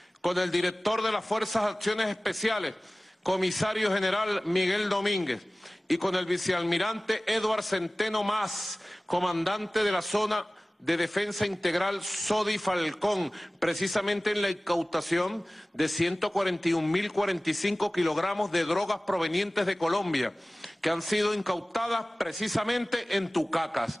Con el director de las Fuerzas Acciones Especiales, comisario general Miguel Domínguez y con el vicealmirante Eduard Centeno Más, comandante de la zona de defensa integral Sodi Falcón, precisamente en la incautación de 141.045 kilogramos de drogas provenientes de Colombia, que han sido incautadas precisamente en Tucacas.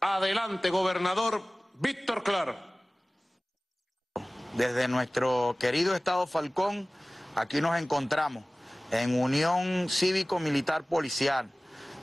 Adelante, gobernador Víctor Clar. Desde nuestro querido Estado Falcón, aquí nos encontramos en Unión Cívico-Militar Policial,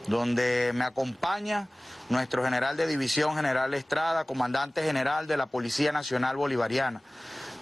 donde me acompaña nuestro general de división, general Estrada, comandante general de la Policía Nacional Bolivariana,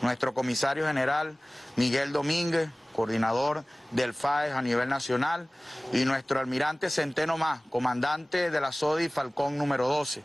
nuestro comisario general Miguel Domínguez, coordinador del FAES a nivel nacional, y nuestro almirante Centeno Más, comandante de la SODI Falcón número 12,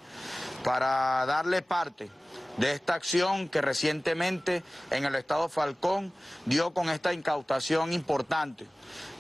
para darle parte de esta acción que recientemente en el estado Falcón dio con esta incautación importante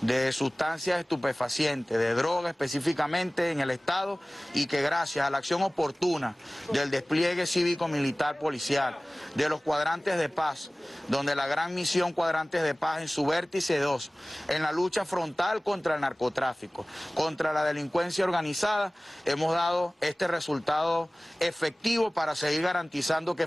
de sustancias estupefacientes, de droga específicamente en el Estado y que gracias a la acción oportuna del despliegue cívico-militar policial, de los cuadrantes de paz, donde la gran misión Cuadrantes de Paz en su vértice 2, en la lucha frontal contra el narcotráfico, contra la delincuencia organizada, hemos dado este resultado efectivo para seguir garantizando que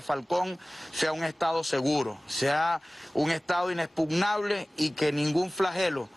Falcón sea un Estado seguro, sea un Estado inexpugnable y que ningún flagelo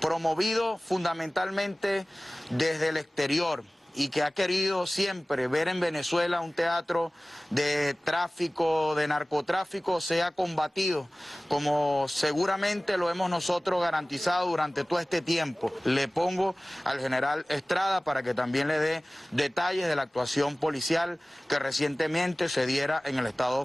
promovido fundamentalmente desde el exterior y que ha querido siempre ver en Venezuela un teatro de tráfico, de narcotráfico, sea combatido, como seguramente lo hemos nosotros garantizado durante todo este tiempo. Le pongo al general Estrada para que también le dé detalles de la actuación policial que recientemente se diera en el estado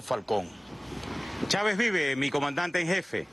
Falcón. Chávez vive, mi comandante en jefe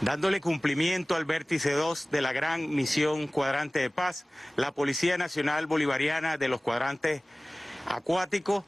dándole cumplimiento al vértice 2 de la gran misión Cuadrante de Paz, la Policía Nacional Bolivariana de los Cuadrantes Acuáticos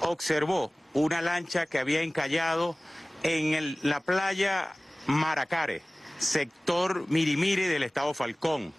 observó una lancha que había encallado en la playa Maracare, sector Mirimiri del estado Falcón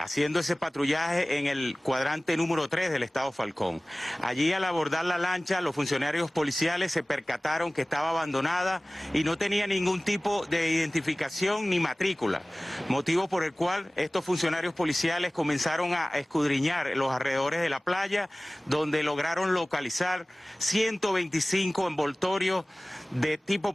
haciendo ese patrullaje en el cuadrante número 3 del Estado Falcón. Allí al abordar la lancha, los funcionarios policiales se percataron que estaba abandonada y no tenía ningún tipo de identificación ni matrícula, motivo por el cual estos funcionarios policiales comenzaron a escudriñar los alrededores de la playa, donde lograron localizar 125 envoltorios de tipo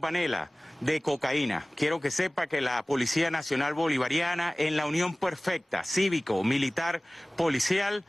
panela de cocaína. Quiero que sepa que la Policía Nacional Bolivariana, en la unión perfecta, cívico, militar, policial,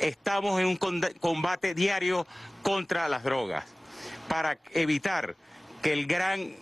estamos en un combate diario contra las drogas para evitar que el gran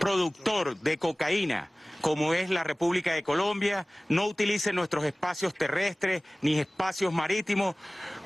productor de cocaína, como es la República de Colombia, no utilice nuestros espacios terrestres ni espacios marítimos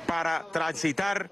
para transitar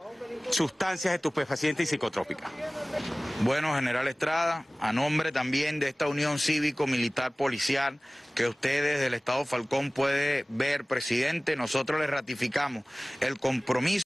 sustancias estupefacientes y psicotrópicas. Bueno, General Estrada, a nombre también de esta Unión Cívico-Militar Policial que usted desde el Estado Falcón puede ver, presidente, nosotros le ratificamos el compromiso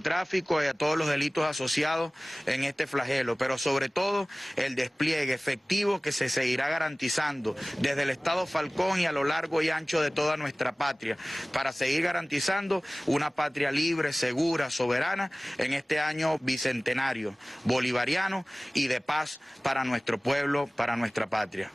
tráfico y a todos los delitos asociados en este flagelo, pero sobre todo el despliegue efectivo que se seguirá garantizando desde el Estado Falcón y a lo largo y ancho de toda nuestra patria, para seguir garantizando una patria libre, segura, soberana en este año bicentenario, bolivariano y de paz para nuestro pueblo, para nuestra patria.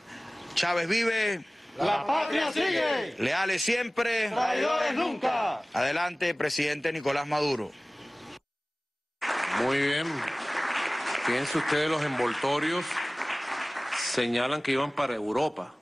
Chávez vive. La patria sigue. Leales siempre. Traidores nunca. Adelante, presidente Nicolás Maduro. Muy bien. Fíjense ustedes los envoltorios señalan que iban para Europa.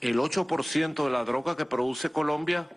El 8% de la droga que produce Colombia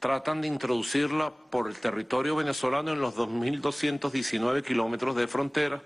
tratan de introducirla por el territorio venezolano en los 2.219 kilómetros de frontera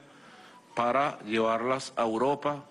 para llevarlas a Europa,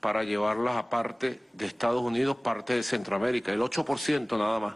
para llevarlas a parte de Estados Unidos, parte de Centroamérica. El 8% nada más.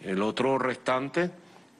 El otro restante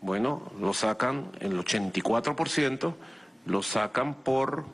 bueno, lo sacan, el 84% lo sacan por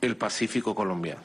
el Pacífico colombiano.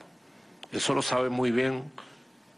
Eso lo sabe muy bien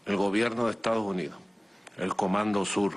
el gobierno de Estados Unidos, el Comando Sur.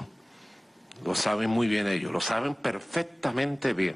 Lo saben muy bien ellos, lo saben perfectamente bien.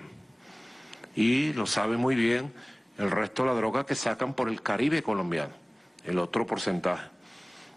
Y lo sabe muy bien el resto de la droga que sacan por el Caribe colombiano, el otro porcentaje.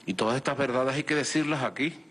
Y todas estas verdades hay que decirlas aquí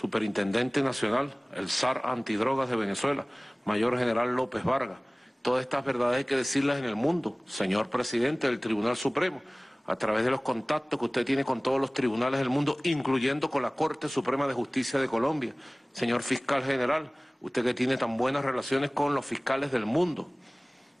Superintendente Nacional, el SAR Antidrogas de Venezuela, Mayor General López Vargas. Todas estas verdades hay que decirlas en el mundo, señor presidente del Tribunal Supremo, a través de los contactos que usted tiene con todos los tribunales del mundo, incluyendo con la Corte Suprema de Justicia de Colombia. Señor fiscal general, usted que tiene tan buenas relaciones con los fiscales del mundo.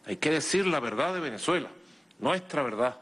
Hay que decir la verdad de Venezuela, nuestra verdad.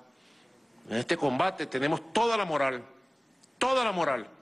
En este combate tenemos toda la moral, toda la moral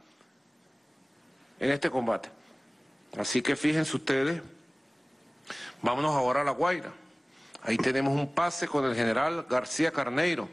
en este combate. Así que fíjense ustedes, vámonos ahora a La Guaira. Ahí tenemos un pase con el general García Carneiro.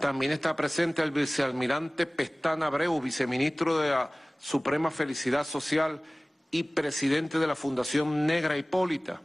También está presente el vicealmirante Pestana Abreu, viceministro de la Suprema Felicidad Social y presidente de la Fundación Negra Hipólita.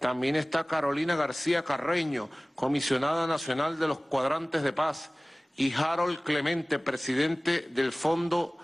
También está Carolina García Carreño, comisionada nacional de los Cuadrantes de Paz, y Harold Clemente, presidente del Fondo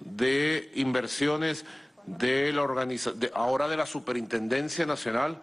de inversiones de la ahora de la Superintendencia Nacional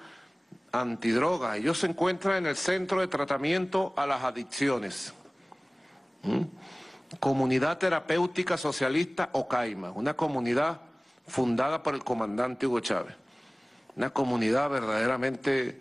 Antidroga. Ellos se encuentran en el Centro de Tratamiento a las Adicciones. ¿Mm? Comunidad Terapéutica Socialista Ocaima, una comunidad fundada por el comandante Hugo Chávez. Una comunidad verdaderamente,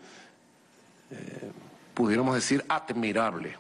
eh, pudiéramos decir, admirable.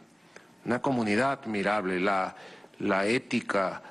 Una comunidad admirable. La, la ética,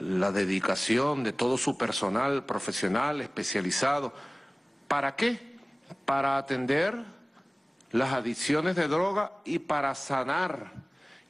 la dedicación de todo su personal profesional, especializado. ¿Para qué? Para atender las adicciones de droga y para sanar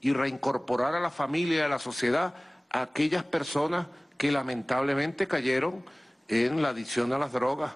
y reincorporar a la familia y a la sociedad a aquellas personas que lamentablemente cayeron en la adicción a las drogas.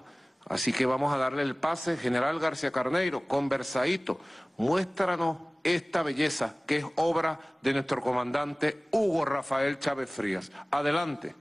Así que vamos a darle el pase, General García Carneiro, conversadito, muéstranos esta belleza que es obra de nuestro comandante Hugo Rafael Chávez Frías. Adelante.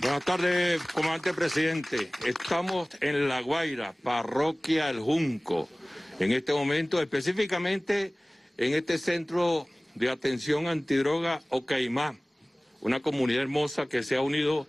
Buenas tardes, comandante presidente. Estamos en La Guaira, parroquia El Junco, en este momento, específicamente en este centro de atención antidroga Ocaimá, una comunidad hermosa que se ha unido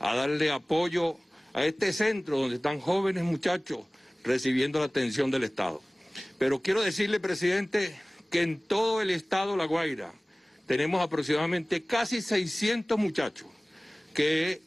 a darle apoyo a este centro donde están jóvenes muchachos recibiendo la atención del Estado. Pero quiero decirle, presidente, que en todo el Estado La Guaira tenemos aproximadamente casi 600 muchachos que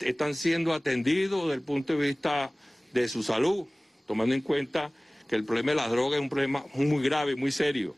están siendo atendidos desde el punto de vista de su salud, tomando en cuenta que el problema de las drogas es un problema muy grave, muy serio.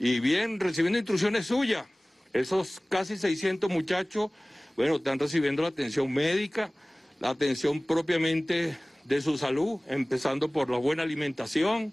Y bien, recibiendo instrucciones suyas, esos casi 600 muchachos bueno, están recibiendo la atención médica, la atención propiamente de su salud, empezando por la buena alimentación.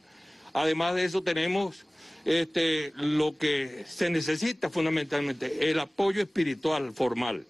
Además de eso tenemos este, lo que se necesita fundamentalmente, el apoyo espiritual formal.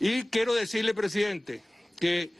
Y quiero decirle, presidente, que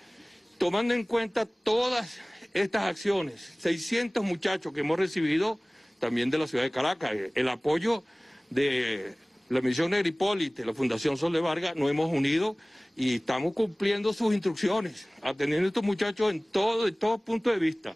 tomando en cuenta todas estas acciones, 600 muchachos que hemos recibido también de la ciudad de Caracas, el apoyo de la misión Negripólite, la Fundación Sol de Vargas, nos hemos unido y estamos cumpliendo sus instrucciones, atendiendo a estos muchachos en todo, de todo punto de vista,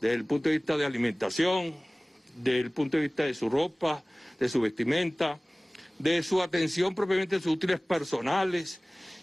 desde el punto de vista de alimentación, desde el punto de vista de su ropa, de su vestimenta, de su atención propiamente de sus útiles personales,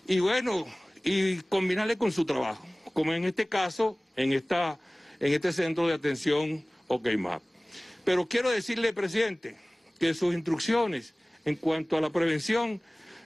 y bueno, y combinarle con su trabajo, como en este caso, en, esta, en este centro de atención OKMAP. Pero quiero decirle, presidente, que sus instrucciones en cuanto a la prevención,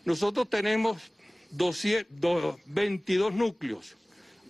nosotros tenemos 22 núcleos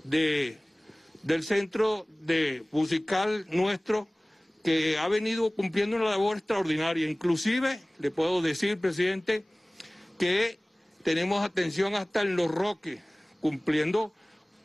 de, del centro de musical nuestro que ha venido cumpliendo una labor extraordinaria. Inclusive, le puedo decir, presidente, que tenemos atención hasta en los roques, cumpliendo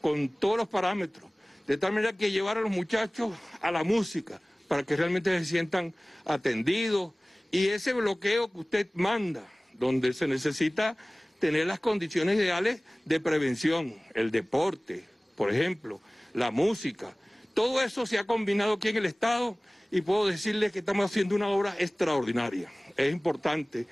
con todos los parámetros, de tal manera que llevar a los muchachos a la música, para que realmente se sientan atendidos, y ese bloqueo que usted manda, donde se necesita tener las condiciones ideales de prevención, el deporte, por ejemplo, la música, todo eso se ha combinado aquí en el Estado y puedo decirle que estamos haciendo una obra extraordinaria. Es importante,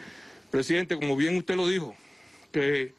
presidente, como bien usted lo dijo, que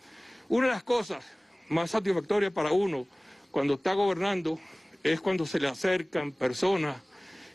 una de las cosas más satisfactorias para uno cuando está gobernando es cuando se le acercan personas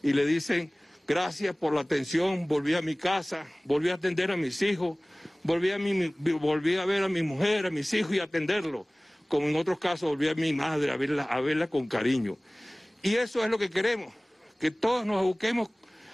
y le dicen, Gracias por la atención, volví a mi casa, volví a atender a mis hijos, volví a, volví a ver a mi mujer, a mis hijos y atenderlos. Como en otros casos, volví a mi madre a verla, a verla con cariño. Y eso es lo que queremos, que todos nos busquemos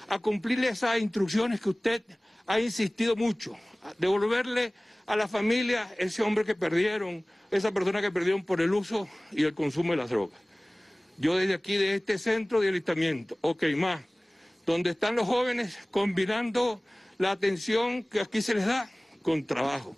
a cumplirle esas instrucciones que usted ha insistido mucho, devolverle a la familia ese hombre que perdieron, esa persona que perdieron por el uso y el consumo de las drogas. Yo desde aquí, de este centro de alistamiento, ok, más, donde están los jóvenes combinando la atención que aquí se les da con trabajo.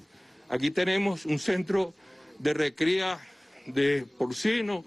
Aquí tenemos un centro de recría de porcino,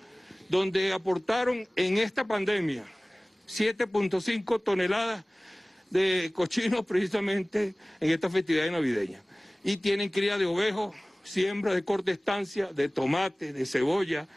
donde aportaron en esta pandemia 7.5 toneladas de cochinos precisamente en esta festividad navideña. Y tienen cría de ovejos, siembra de corta estancia, de tomate, de cebolla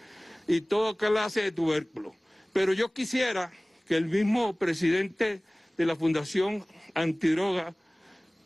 y toda clase de tubérculos. Pero yo quisiera que el mismo presidente de la Fundación Antidroga,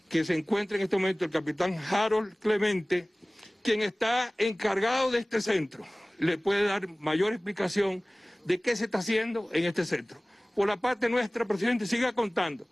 que se encuentra en este momento el capitán Harold Clemente, quien está encargado de este centro, le puede dar mayor explicación de qué se está haciendo en este centro. Por la parte nuestra, presidente, siga contando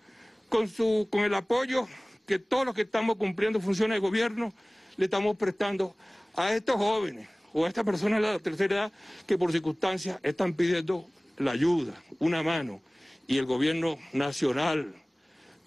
con, su, con el apoyo que todos los que estamos cumpliendo funciones de gobierno le estamos prestando a estos jóvenes o a estas personas de la tercera edad que por circunstancias están pidiendo la ayuda, una mano, y el gobierno nacional,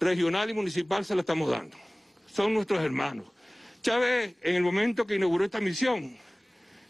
regional y municipal se la estamos dando. Son nuestros hermanos. Chávez, en el momento que inauguró esta misión,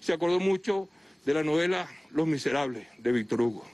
se acordó mucho de la novela Los Miserables de Víctor Hugo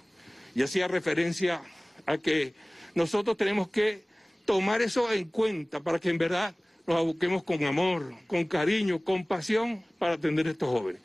y hacía referencia a que nosotros tenemos que tomar eso en cuenta para que en verdad nos aboquemos con amor, con cariño, con pasión para atender a estos jóvenes.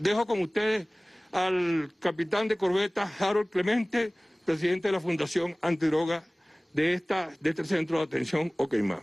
Dejo con ustedes al capitán de corbeta Harold Clemente, presidente de la Fundación Antidroga de, esta, de este centro de atención OKMA.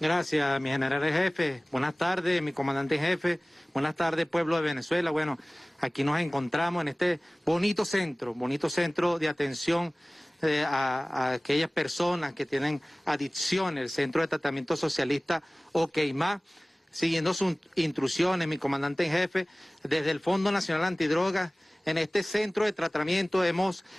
Gracias, mi general jefe. Buenas tardes, mi comandante jefe. Buenas tardes, pueblo de Venezuela. Bueno, aquí nos encontramos en este bonito centro, bonito centro de atención eh, a, aquellas personas que tienen adicciones, el Centro de Tratamiento Socialista OKMA. Siguiendo sus instrucciones, mi comandante en jefe, desde el Fondo Nacional Antidrogas, en este centro de tratamiento hemos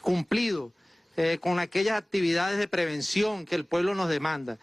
cumplido eh, con aquellas actividades de prevención que el pueblo nos demanda,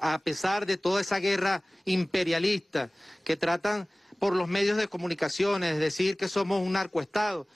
a pesar de toda esa guerra imperialista que tratan por los medios de comunicaciones, decir que somos un narcoestado.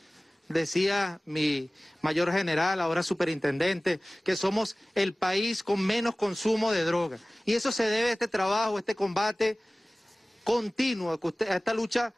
Decía mi mayor general, ahora superintendente, que somos el país con menos consumo de droga. Y eso se debe a este trabajo, a este combate continuo, a esta lucha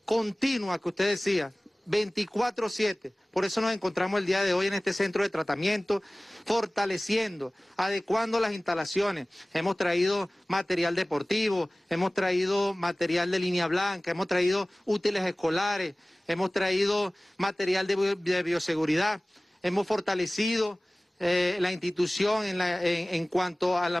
continua que usted decía, 24-7. Por eso nos encontramos el día de hoy en este centro de tratamiento, fortaleciendo, adecuando las instalaciones. Hemos traído material deportivo, hemos traído material de línea blanca, hemos traído útiles escolares, hemos traído material de, bioseguridad, hemos fortalecido eh, la institución en, en cuanto a la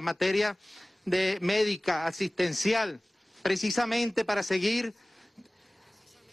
materia de médica, asistencial, precisamente para seguir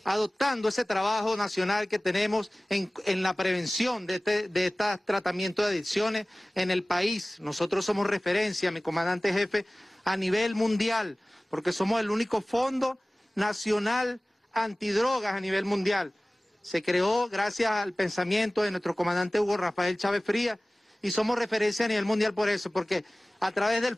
adoptando ese trabajo nacional que tenemos en, la prevención de este de tratamiento de adicciones en el país. Nosotros somos referencia, mi comandante jefe, a nivel mundial, porque somos el único fondo nacional antidrogas a nivel mundial. Se creó gracias al pensamiento de nuestro comandante Hugo Rafael Chávez Frías y somos referencia a nivel mundial por eso, porque a través del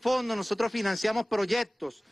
fondo nosotros financiamos proyectos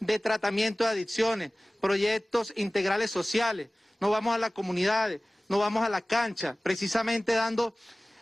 de tratamiento de adicciones, proyectos integrales sociales, nos vamos a las comunidades, nos vamos a la cancha, precisamente dando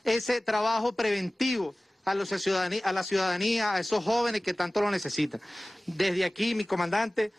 ese trabajo preventivo a, los a la ciudadanía, a esos jóvenes que tanto lo necesitan. Desde aquí, mi comandante,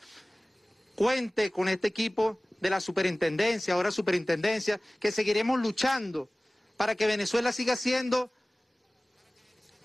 cuente con este equipo de la superintendencia, ahora superintendencia, que seguiremos luchando para que Venezuela siga siendo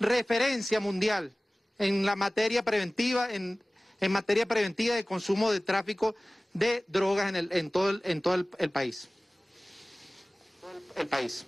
referencia mundial en la materia preventiva, en en materia preventiva de consumo de tráfico de drogas en, el, en todo, el, en todo el, país. El país.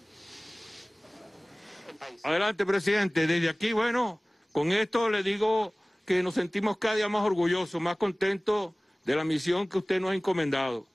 Adelante, presidente. Desde aquí, bueno, con esto le digo que nos sentimos cada día más orgullosos, más contentos de la misión que usted nos ha encomendado.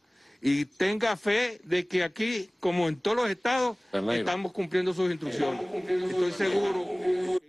Y tenga fe de que aquí, como en todos los estados, estamos cumpliendo sus instrucciones. Estoy seguro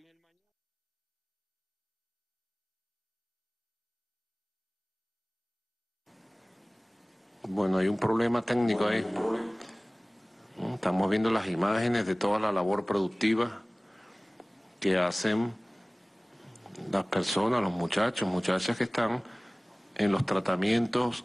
Bueno, hay un problema técnico ahí. Estamos viendo las imágenes de toda la labor productiva que hacen las personas, los muchachos, muchachas que están en los tratamientos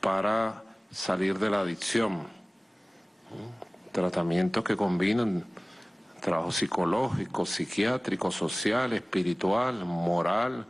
para salir de la adicción. Tratamientos que combinan trabajo psicológico, psiquiátrico, social, espiritual, moral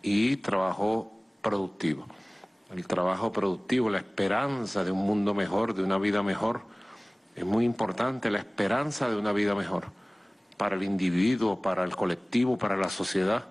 y trabajo productivo el trabajo productivo, la esperanza de un mundo mejor, de una vida mejor. Es muy importante la esperanza de una vida mejor para el individuo, para el colectivo, para la sociedad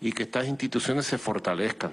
y que estas instituciones se fortalezcan.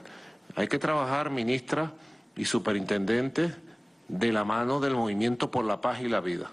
Hay que trabajar, ministra y superintendente, de la mano del movimiento por la paz y la vida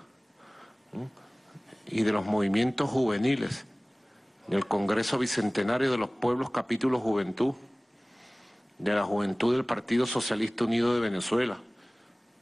y de los movimientos juveniles, del Congreso Bicentenario de los Pueblos Capítulo Juventud de la juventud del Partido Socialista Unido de Venezuela.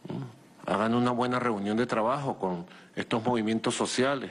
Mm. Hagan una buena reunión de trabajo con estos movimientos sociales,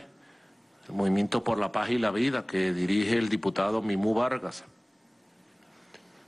el Movimiento por la Paz y la Vida que dirige el diputado Mimú Vargas.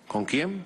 ¿Con quién?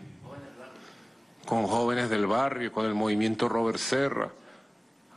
Con jóvenes del barrio, con el movimiento Robert Serra.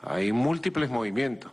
Hay múltiples movimientos.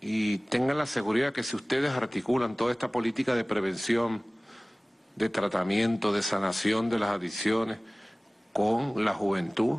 Y tengan la seguridad que si ustedes articulan toda esta política de prevención, de tratamiento, de sanación de las adicciones con la juventud,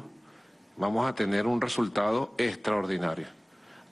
vamos a tener un resultado extraordinario.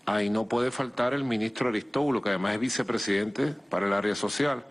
Ahí no puede faltar el ministro Aristóbulo, que además es vicepresidente para el área social.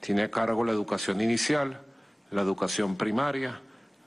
Tiene a cargo la educación inicial, la educación primaria,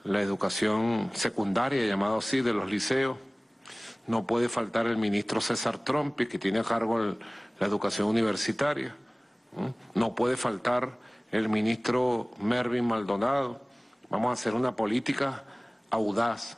la educación secundaria, llamado así, de los liceos. No puede faltar el ministro César Trompi, que tiene a cargo la educación universitaria. No puede faltar el ministro Mervin Maldonado. Vamos a hacer una política audaz,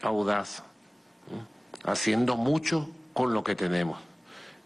audaz, haciendo mucho con lo que tenemos.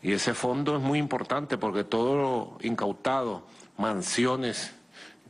Y ese fondo es muy importante porque todo lo incautado mansiones,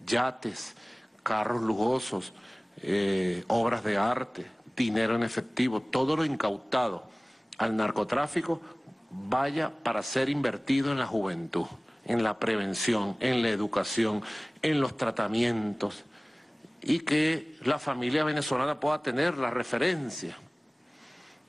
yates, carros lujosos, eh, obras de arte, dinero en efectivo, todo lo incautado al narcotráfico vaya para ser invertido en la juventud, en la prevención, en la educación, en los tratamientos y que la familia venezolana pueda tener la referencia.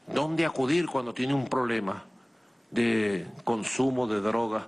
¿Dónde acudir cuando tiene un problema de consumo de drogas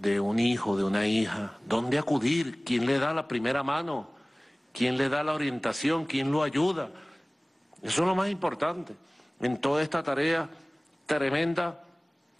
de un hijo, de una hija? ¿Dónde acudir? ¿Quién le da la primera mano? ¿Quién le da la orientación? ¿Quién lo ayuda? Eso es lo más importante en toda esta tarea tremenda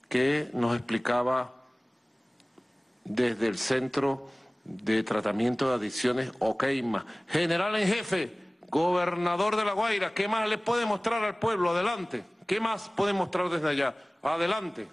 que nos explicaba desde el Centro de Tratamiento de Adicciones OKEIMA. General en jefe, gobernador de La Guaira, ¿qué más le puede mostrar al pueblo? Adelante. ¿Qué más puede mostrar desde allá? Adelante.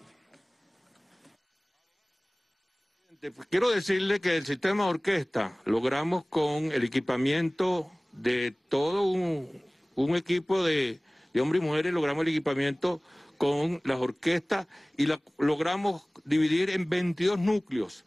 Pues quiero decirle que el sistema de orquesta logramos con el equipamiento de todo un, un equipo de, hombres y mujeres, logramos el equipamiento con las orquestas y la, logramos dividir en 22 núcleos,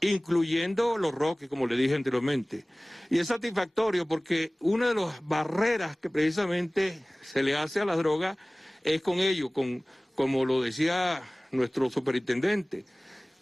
incluyendo los roques, como le dije anteriormente. Y es satisfactorio porque una de las barreras que precisamente se le hace a las drogas es con ello, con, como lo decía nuestro superintendente,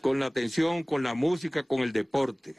con la atención, con la música, con el deporte.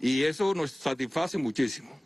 Y eso nos satisface muchísimo.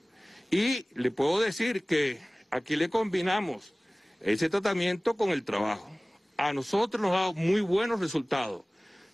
Y le puedo decir que Aquí le combinamos ese tratamiento con el trabajo. A nosotros nos ha dado muy buenos resultados.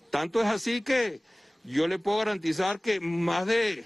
Tanto es así que yo le puedo garantizar que más de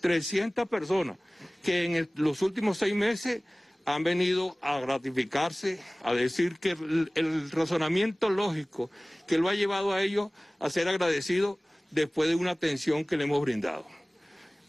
300 personas que en los últimos seis meses han venido a gratificarse, a decir que el, razonamiento lógico que lo ha llevado a ellos a ser agradecidos después de una atención que le hemos brindado.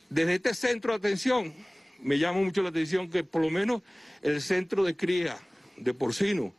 Desde este centro de atención me llama mucho la atención que por lo menos el centro de cría de porcino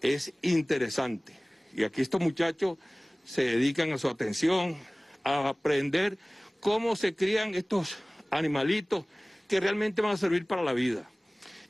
es interesante. Y aquí estos muchachos se dedican a su atención, a aprender cómo se crían estos animalitos que realmente van a servir para la vida.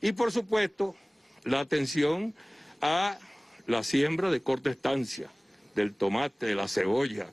Y por supuesto, la atención a la siembra de corta estancia, del tomate, de la cebolla,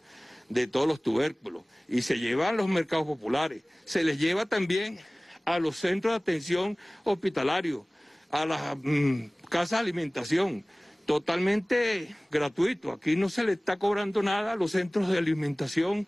de todos los tubérculos. Y se lleva a los mercados populares. Se les lleva también a los centros de atención hospitalario, a las mm, casas de alimentación, totalmente gratuito. Aquí no se le está cobrando nada a los centros de alimentación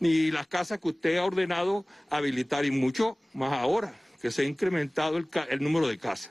ni las casas que usted ha ordenado habilitar y mucho más ahora que se ha incrementado el, número de casas.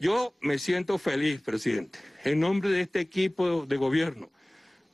Yo me siento feliz, presidente, en nombre de este equipo de gobierno,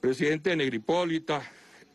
presidente de Negripólita,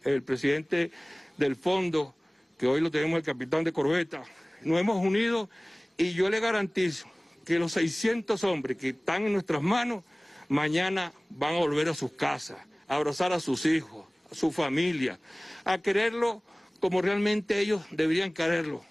el presidente del fondo, que hoy lo tenemos el capitán de corbeta, nos hemos unido y yo le garantizo que los 600 hombres que están en nuestras manos mañana van a volver a sus casas, a abrazar a sus hijos, a su familia, a quererlo como realmente ellos deberían quererlo.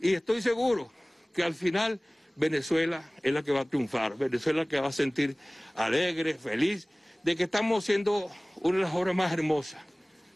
Y estoy seguro que al final Venezuela es la que va a triunfar, Venezuela que va a sentir alegre, feliz, de que estamos haciendo una de las obras más hermosas,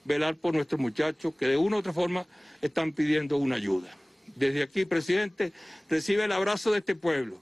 velar por nuestros muchachos que de una u otra forma están pidiendo una ayuda. Desde aquí, presidente, recibe el abrazo de este pueblo,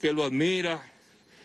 que lo admira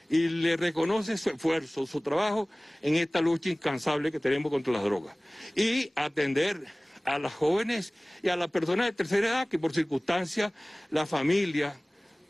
y le reconoce su esfuerzo, su trabajo en esta lucha incansable que tenemos contra las drogas. Y atender a las jóvenes y a las personas de tercera edad que por circunstancias la familia,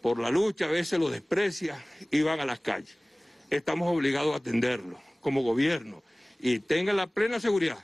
por la lucha, a veces lo desprecia y van a las calles. Estamos obligados a atenderlo como gobierno y tengan la plena seguridad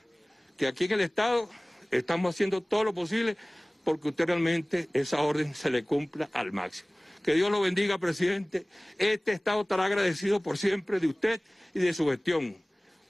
que aquí en el Estado estamos haciendo todo lo posible porque usted realmente esa orden se le cumpla al máximo. Que Dios lo bendiga, presidente. Este Estado estará agradecido por siempre de usted y de su gestión.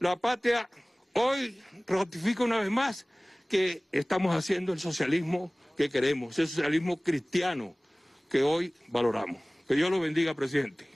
La patria hoy ratifica una vez más que estamos haciendo el socialismo que queremos, el socialismo cristiano que hoy valoramos. Que Dios lo bendiga, presidente.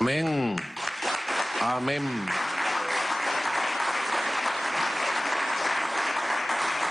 Amén. Amén.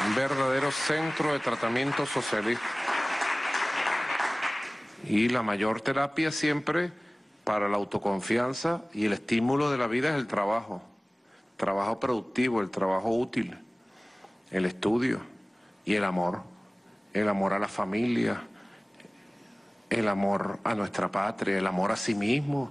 un verdadero centro de tratamiento socialista. Y la mayor terapia siempre para la autoconfianza y el estímulo de la vida es el trabajo, trabajo productivo, el trabajo útil, el estudio y el amor, el amor a la familia, el amor a nuestra patria, el amor a sí mismo,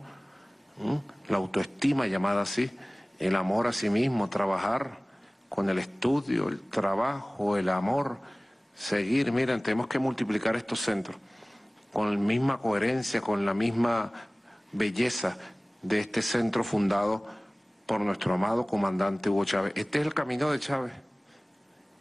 la autoestima llamada así, el amor a sí mismo, trabajar con el estudio, el trabajo, el amor, seguir, miren, tenemos que multiplicar estos centros con la misma coherencia, con la misma belleza de este centro fundado por nuestro amado comandante Hugo Chávez. Este es el camino de Chávez.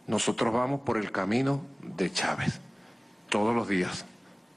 Nosotros vamos por el camino de Chávez, todos los días,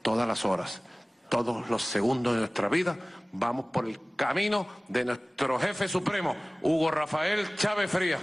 todas las horas, todos los segundos de nuestra vida, vamos por el camino de nuestro jefe supremo, Hugo Rafael Chávez Frías.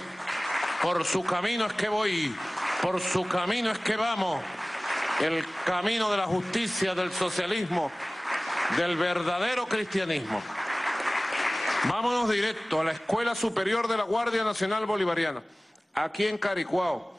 Por su camino es que voy, por su camino es que vamos, el camino de la justicia, del socialismo, del verdadero cristianismo. Vámonos directo a la Escuela Superior de la Guardia Nacional Bolivariana, aquí en Caricuao,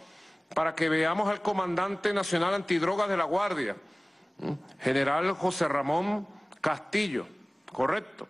para que veamos al comandante nacional antidrogas de la Guardia, general José Ramón Castillo, correcto.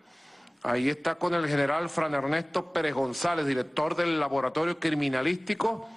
Ahí está con el general Fran Ernesto Pérez González, director del laboratorio criminalístico,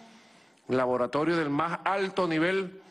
laboratorio del más alto nivel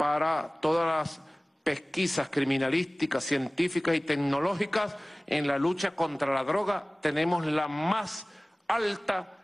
para todas las pesquisas criminalísticas, científicas y tecnológicas en la lucha contra la droga. Tenemos la más alta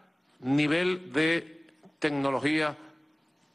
nivel de tecnología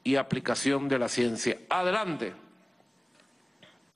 y aplicación de la ciencia. Adelante.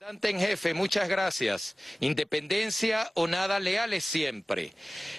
En jefe, muchas gracias. Independencia o nada leales siempre.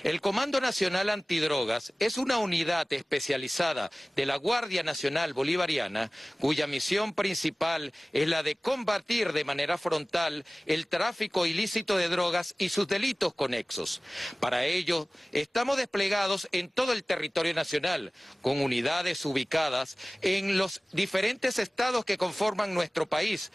El Comando Nacional Antidrogas es una unidad especializada de la Guardia Nacional Bolivariana cuya misión principal es la de combatir de manera frontal el tráfico ilícito de drogas y sus delitos conexos. Para ello, estamos desplegados en todo el territorio nacional, con unidades ubicadas en los diferentes estados que conforman nuestro país,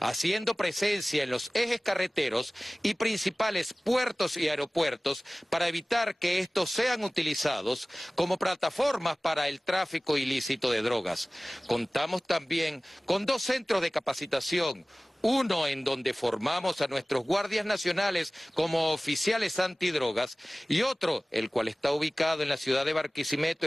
haciendo presencia en los ejes carreteros y principales puertos y aeropuertos para evitar que estos sean utilizados como plataformas para el tráfico ilícito de drogas. Contamos también con dos centros de capacitación, uno en donde formamos a nuestros guardias nacionales como oficiales antidrogas y otro, el cual está ubicado en la ciudad de Barquisimeto,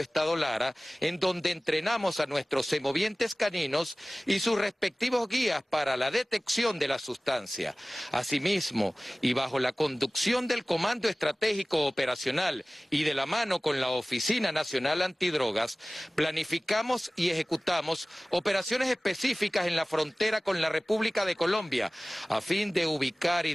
Estado Lara, en donde entrenamos a nuestros semovientes caninos y sus respectivos guías para la detección de la sustancia. Asimismo, y bajo la conducción del Comando Estratégico Operacional y de la mano con la Oficina Nacional Antidrogas, planificamos y ejecutamos operaciones específicas en la frontera con la República de Colombia Colombia, a fin de ubicar y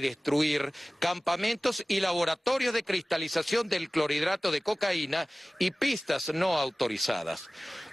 destruir campamentos y laboratorios de cristalización del clorhidrato de cocaína y pistas no autorizadas.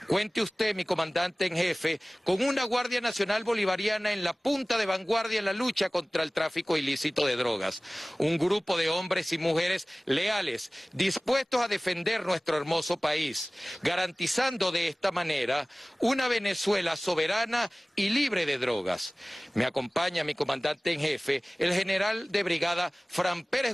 Cuente usted, mi comandante en jefe, con una Guardia Nacional Bolivariana en la punta de vanguardia en la lucha contra el tráfico ilícito de drogas. Un grupo de hombres y mujeres leales, dispuestos a defender nuestro hermoso país, garantizando de esta manera una Venezuela soberana y libre de drogas. Me acompaña mi comandante en jefe, el general de brigada Fran Pérez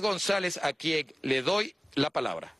González, a quien le doy la palabra.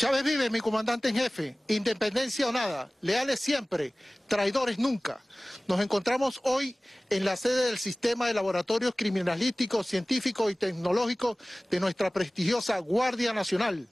Chávez vive, mi comandante en jefe, independencia o nada, leales siempre, traidores nunca. Nos encontramos hoy en la sede del sistema de laboratorios criminalísticos, científicos y tecnológicos de nuestra prestigiosa Guardia Nacional,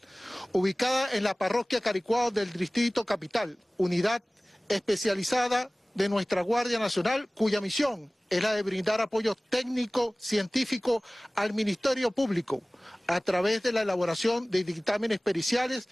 ubicada en la parroquia Caricuao del Distrito Capital, unidad especializada de nuestra Guardia Nacional, cuya misión es la de brindar apoyo técnico, científico al Ministerio Público a través de la elaboración de dictámenes periciales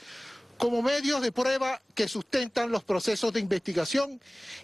como medios de prueba que sustentan los procesos de investigación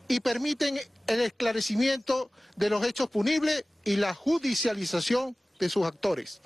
y permiten el esclarecimiento de los hechos punibles y la judicialización de sus actores.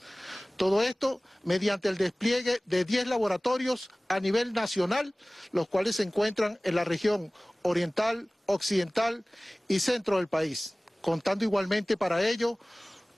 Todo esto mediante el despliegue de 10 laboratorios a nivel nacional, los cuales se encuentran en la región oriental, occidental y centro del país, contando igualmente para ello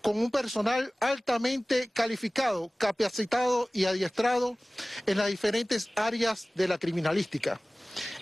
con un personal altamente calificado, capacitado y adiestrado en las diferentes áreas de la criminalística.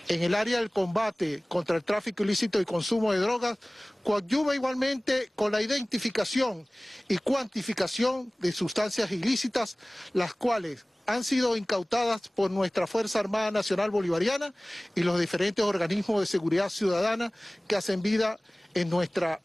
En el área del combate contra el tráfico ilícito y consumo de drogas, coadyuva igualmente con la identificación y cuantificación de sustancias ilícitas, las cuales han sido incautadas por nuestra Fuerza Armada Nacional Bolivariana y los diferentes organismos de seguridad ciudadana que hacen vida en nuestra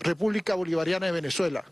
República Bolivariana de Venezuela.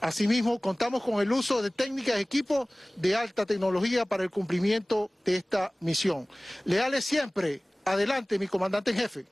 Asimismo, contamos con el uso de técnicas y equipos de alta tecnología para el cumplimiento de esta misión. Leales siempre. Adelante, mi comandante en jefe.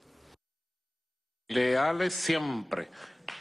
Leales siempre.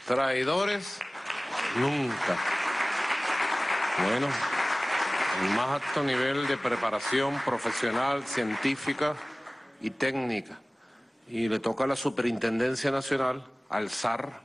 Traidores nunca. Bueno, el más alto nivel de preparación profesional, científica y técnica. Y le toca a la Superintendencia Nacional, al SAR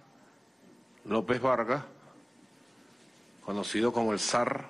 López Vargas, conocido como el SAR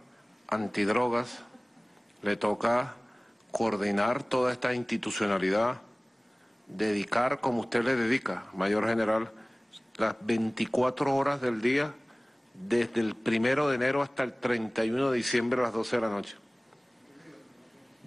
antidrogas, le toca coordinar toda esta institucionalidad, dedicar, como usted le dedica, mayor general, las 24 horas del día, desde el primero de enero hasta el 31 de diciembre a las 12 de la noche.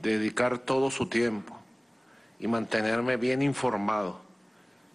Dedicar todo su tiempo y mantenerme bien informado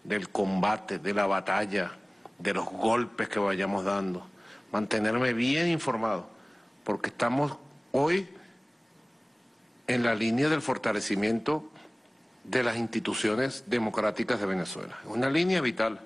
del combate, de la batalla, de los golpes que vayamos dando. Mantenerme bien informado, porque estamos hoy en la línea del fortalecimiento de las instituciones democráticas de Venezuela. Una línea vital,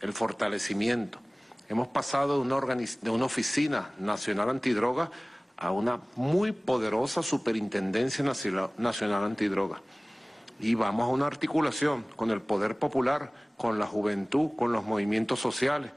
el fortalecimiento. Hemos pasado de una, oficina nacional antidroga a una muy poderosa superintendencia nacional antidroga. Y vamos a una articulación con el poder popular, con la juventud, con los movimientos sociales,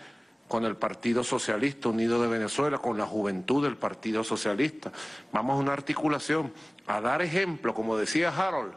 con el Partido Socialista Unido de Venezuela, con la juventud del Partido Socialista. Vamos a una articulación, a dar ejemplo, como decía Harold,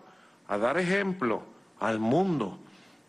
a dar ejemplo al mundo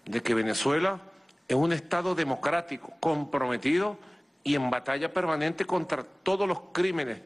de que Venezuela es un Estado democrático, comprometido y en batalla permanente contra todos los crímenes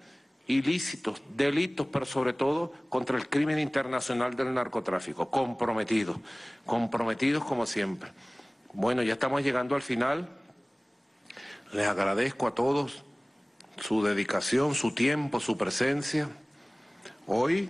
ilícitos, delitos, pero sobre todo contra el crimen internacional del narcotráfico, comprometidos, comprometidos como siempre. Bueno, ya estamos llegando al final. Les agradezco a todos su dedicación, su tiempo, su presencia. Hoy,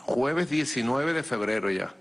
jueves 19 de febrero ya,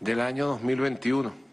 del año 2021.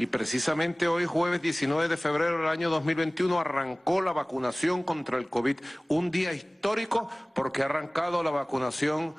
Y precisamente hoy, jueves 19 de febrero del año 2021, arrancó la vacunación contra el COVID. Un día histórico porque ha arrancado la vacunación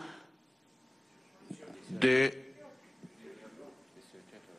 de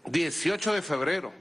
18 de febrero.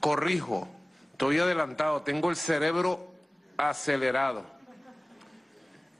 Corrijo, Estoy adelantado, tengo el cerebro acelerado.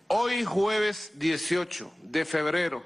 Hoy jueves 18 de febrero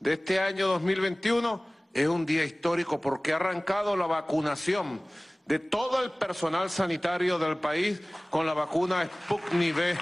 de este año 2021 es un día histórico porque ha arrancado la vacunación de todo el personal sanitario del país con la vacuna Sputnik V,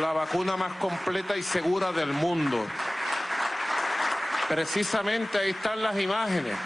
la vacuna más completa y segura del mundo. Precisamente ahí están las imágenes.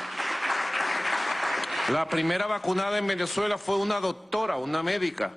La primera vacunada en Venezuela fue una doctora, una médica,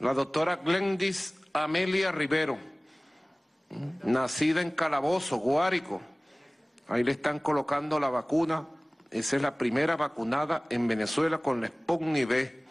la doctora Glendis Amelia Rivero, nacida en Calabozo, Guárico. Ahí le están colocando la vacuna. Esa es la primera vacunada en Venezuela con la Sputnik V.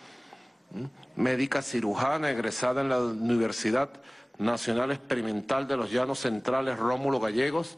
Médica cirujana egresada en la Universidad Nacional Experimental de los Llanos Centrales Rómulo Gallegos.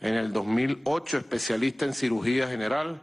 En el 2008 especialista en cirugía general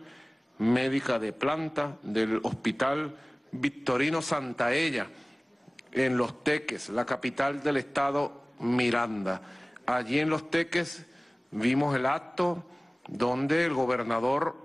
médica de planta del Hospital Victorino Santaella, en Los Teques, la capital del estado Miranda. Allí en Los Teques vimos el acto donde el gobernador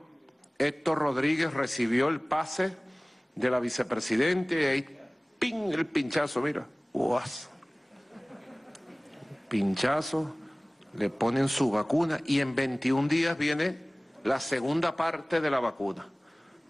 Héctor Rodríguez recibió el pase de la vicepresidenta y ahí, ¡ping! el pinchazo, mira, ¡uas! Pinchazo, le ponen su vacuna y en 21 días viene la segunda parte de la vacuna.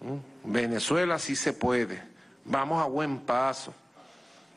¿Mm? Venezuela sí se puede, vamos a buen paso,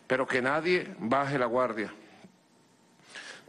pero que nadie baje la guardia.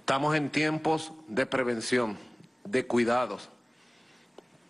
Estamos en tiempos de prevención, de cuidados.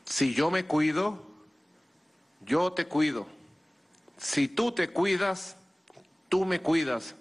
Si yo me cuido, yo te cuido. Si tú te cuidas, tú me cuidas.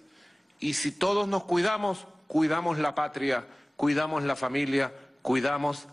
Y si todos nos cuidamos, cuidamos la patria, cuidamos la familia, cuidamos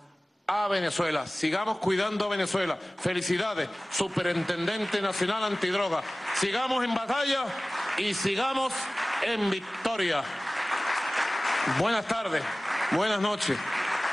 a Venezuela. Sigamos cuidando a Venezuela. Felicidades, Superintendente Nacional Antidroga. Sigamos en batalla y sigamos en victoria. Buenas tardes, buenas noches.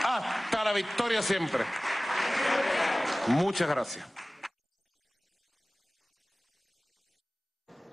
Hasta la victoria siempre. Muchas gracias.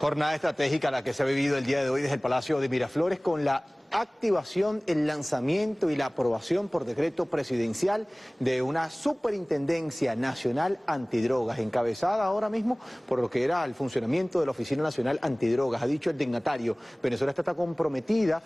Jornada estratégica la que se ha vivido el día de hoy desde el Palacio de Miraflores con la activación, el lanzamiento y la aprobación por decreto presidencial de una superintendencia nacional antidrogas, encabezada ahora mismo por lo que era el funcionamiento de la Oficina Nacional Antidrogas. Ha dicho el dignatario, Venezuela está comprometida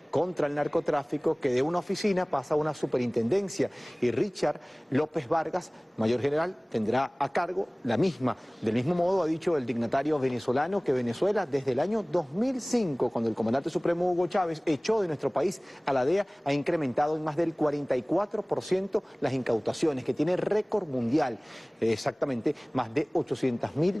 contra el narcotráfico que de una oficina pasa a una superintendencia y Richard López Vargas, mayor general, tendrá a cargo la misma. Del mismo modo ha dicho el dignatario venezolano que Venezuela desde el año 2005, cuando el comandante supremo Hugo Chávez echó de nuestro país a la DEA, ha incrementado en más del 44% las incautaciones, que tiene récord mundial, exactamente más de 800 mil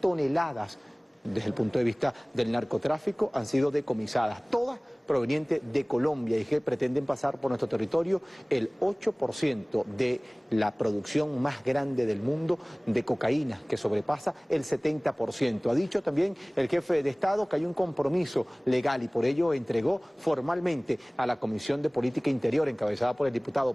toneladas desde el punto de vista del narcotráfico han sido decomisadas, todas provenientes de Colombia y que pretenden pasar por nuestro territorio el 8% de la producción más grande del mundo de cocaína, que sobrepasa el 70%. Ha dicho también el jefe de Estado que hay un compromiso legal y por ello entregó formalmente a la Comisión de Política Interior, encabezada por el diputado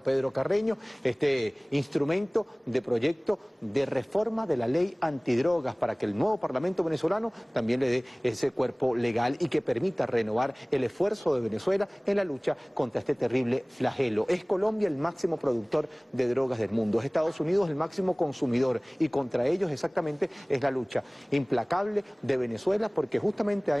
Pedro Carreño, este instrumento de proyecto de reforma de la ley antidrogas para que el nuevo Parlamento venezolano también le dé ese cuerpo legal y que permita renovar el esfuerzo de Venezuela en la lucha contra este terrible flagelo. Es Colombia el máximo productor de drogas del mundo, es Estados Unidos el máximo consumidor y contra ellos exactamente es la lucha implacable de Venezuela porque justamente ha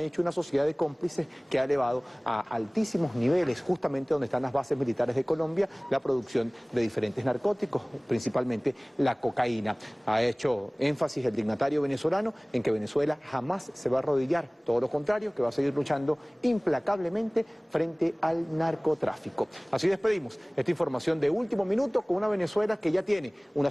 hecho una sociedad de cómplices que ha elevado a altísimos niveles, justamente donde están las bases militares de Colombia, la producción de diferentes narcóticos, principalmente la cocaína. Ha hecho énfasis el dignatario venezolano en que Venezuela jamás se va a arrodillar, todo lo contrario, que va a seguir luchando implacablemente frente al narcotráfico. Así despedimos esta información de último minuto con una Venezuela que ya tiene una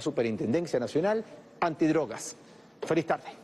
superintendencia nacional antidrogas. Feliz tarde.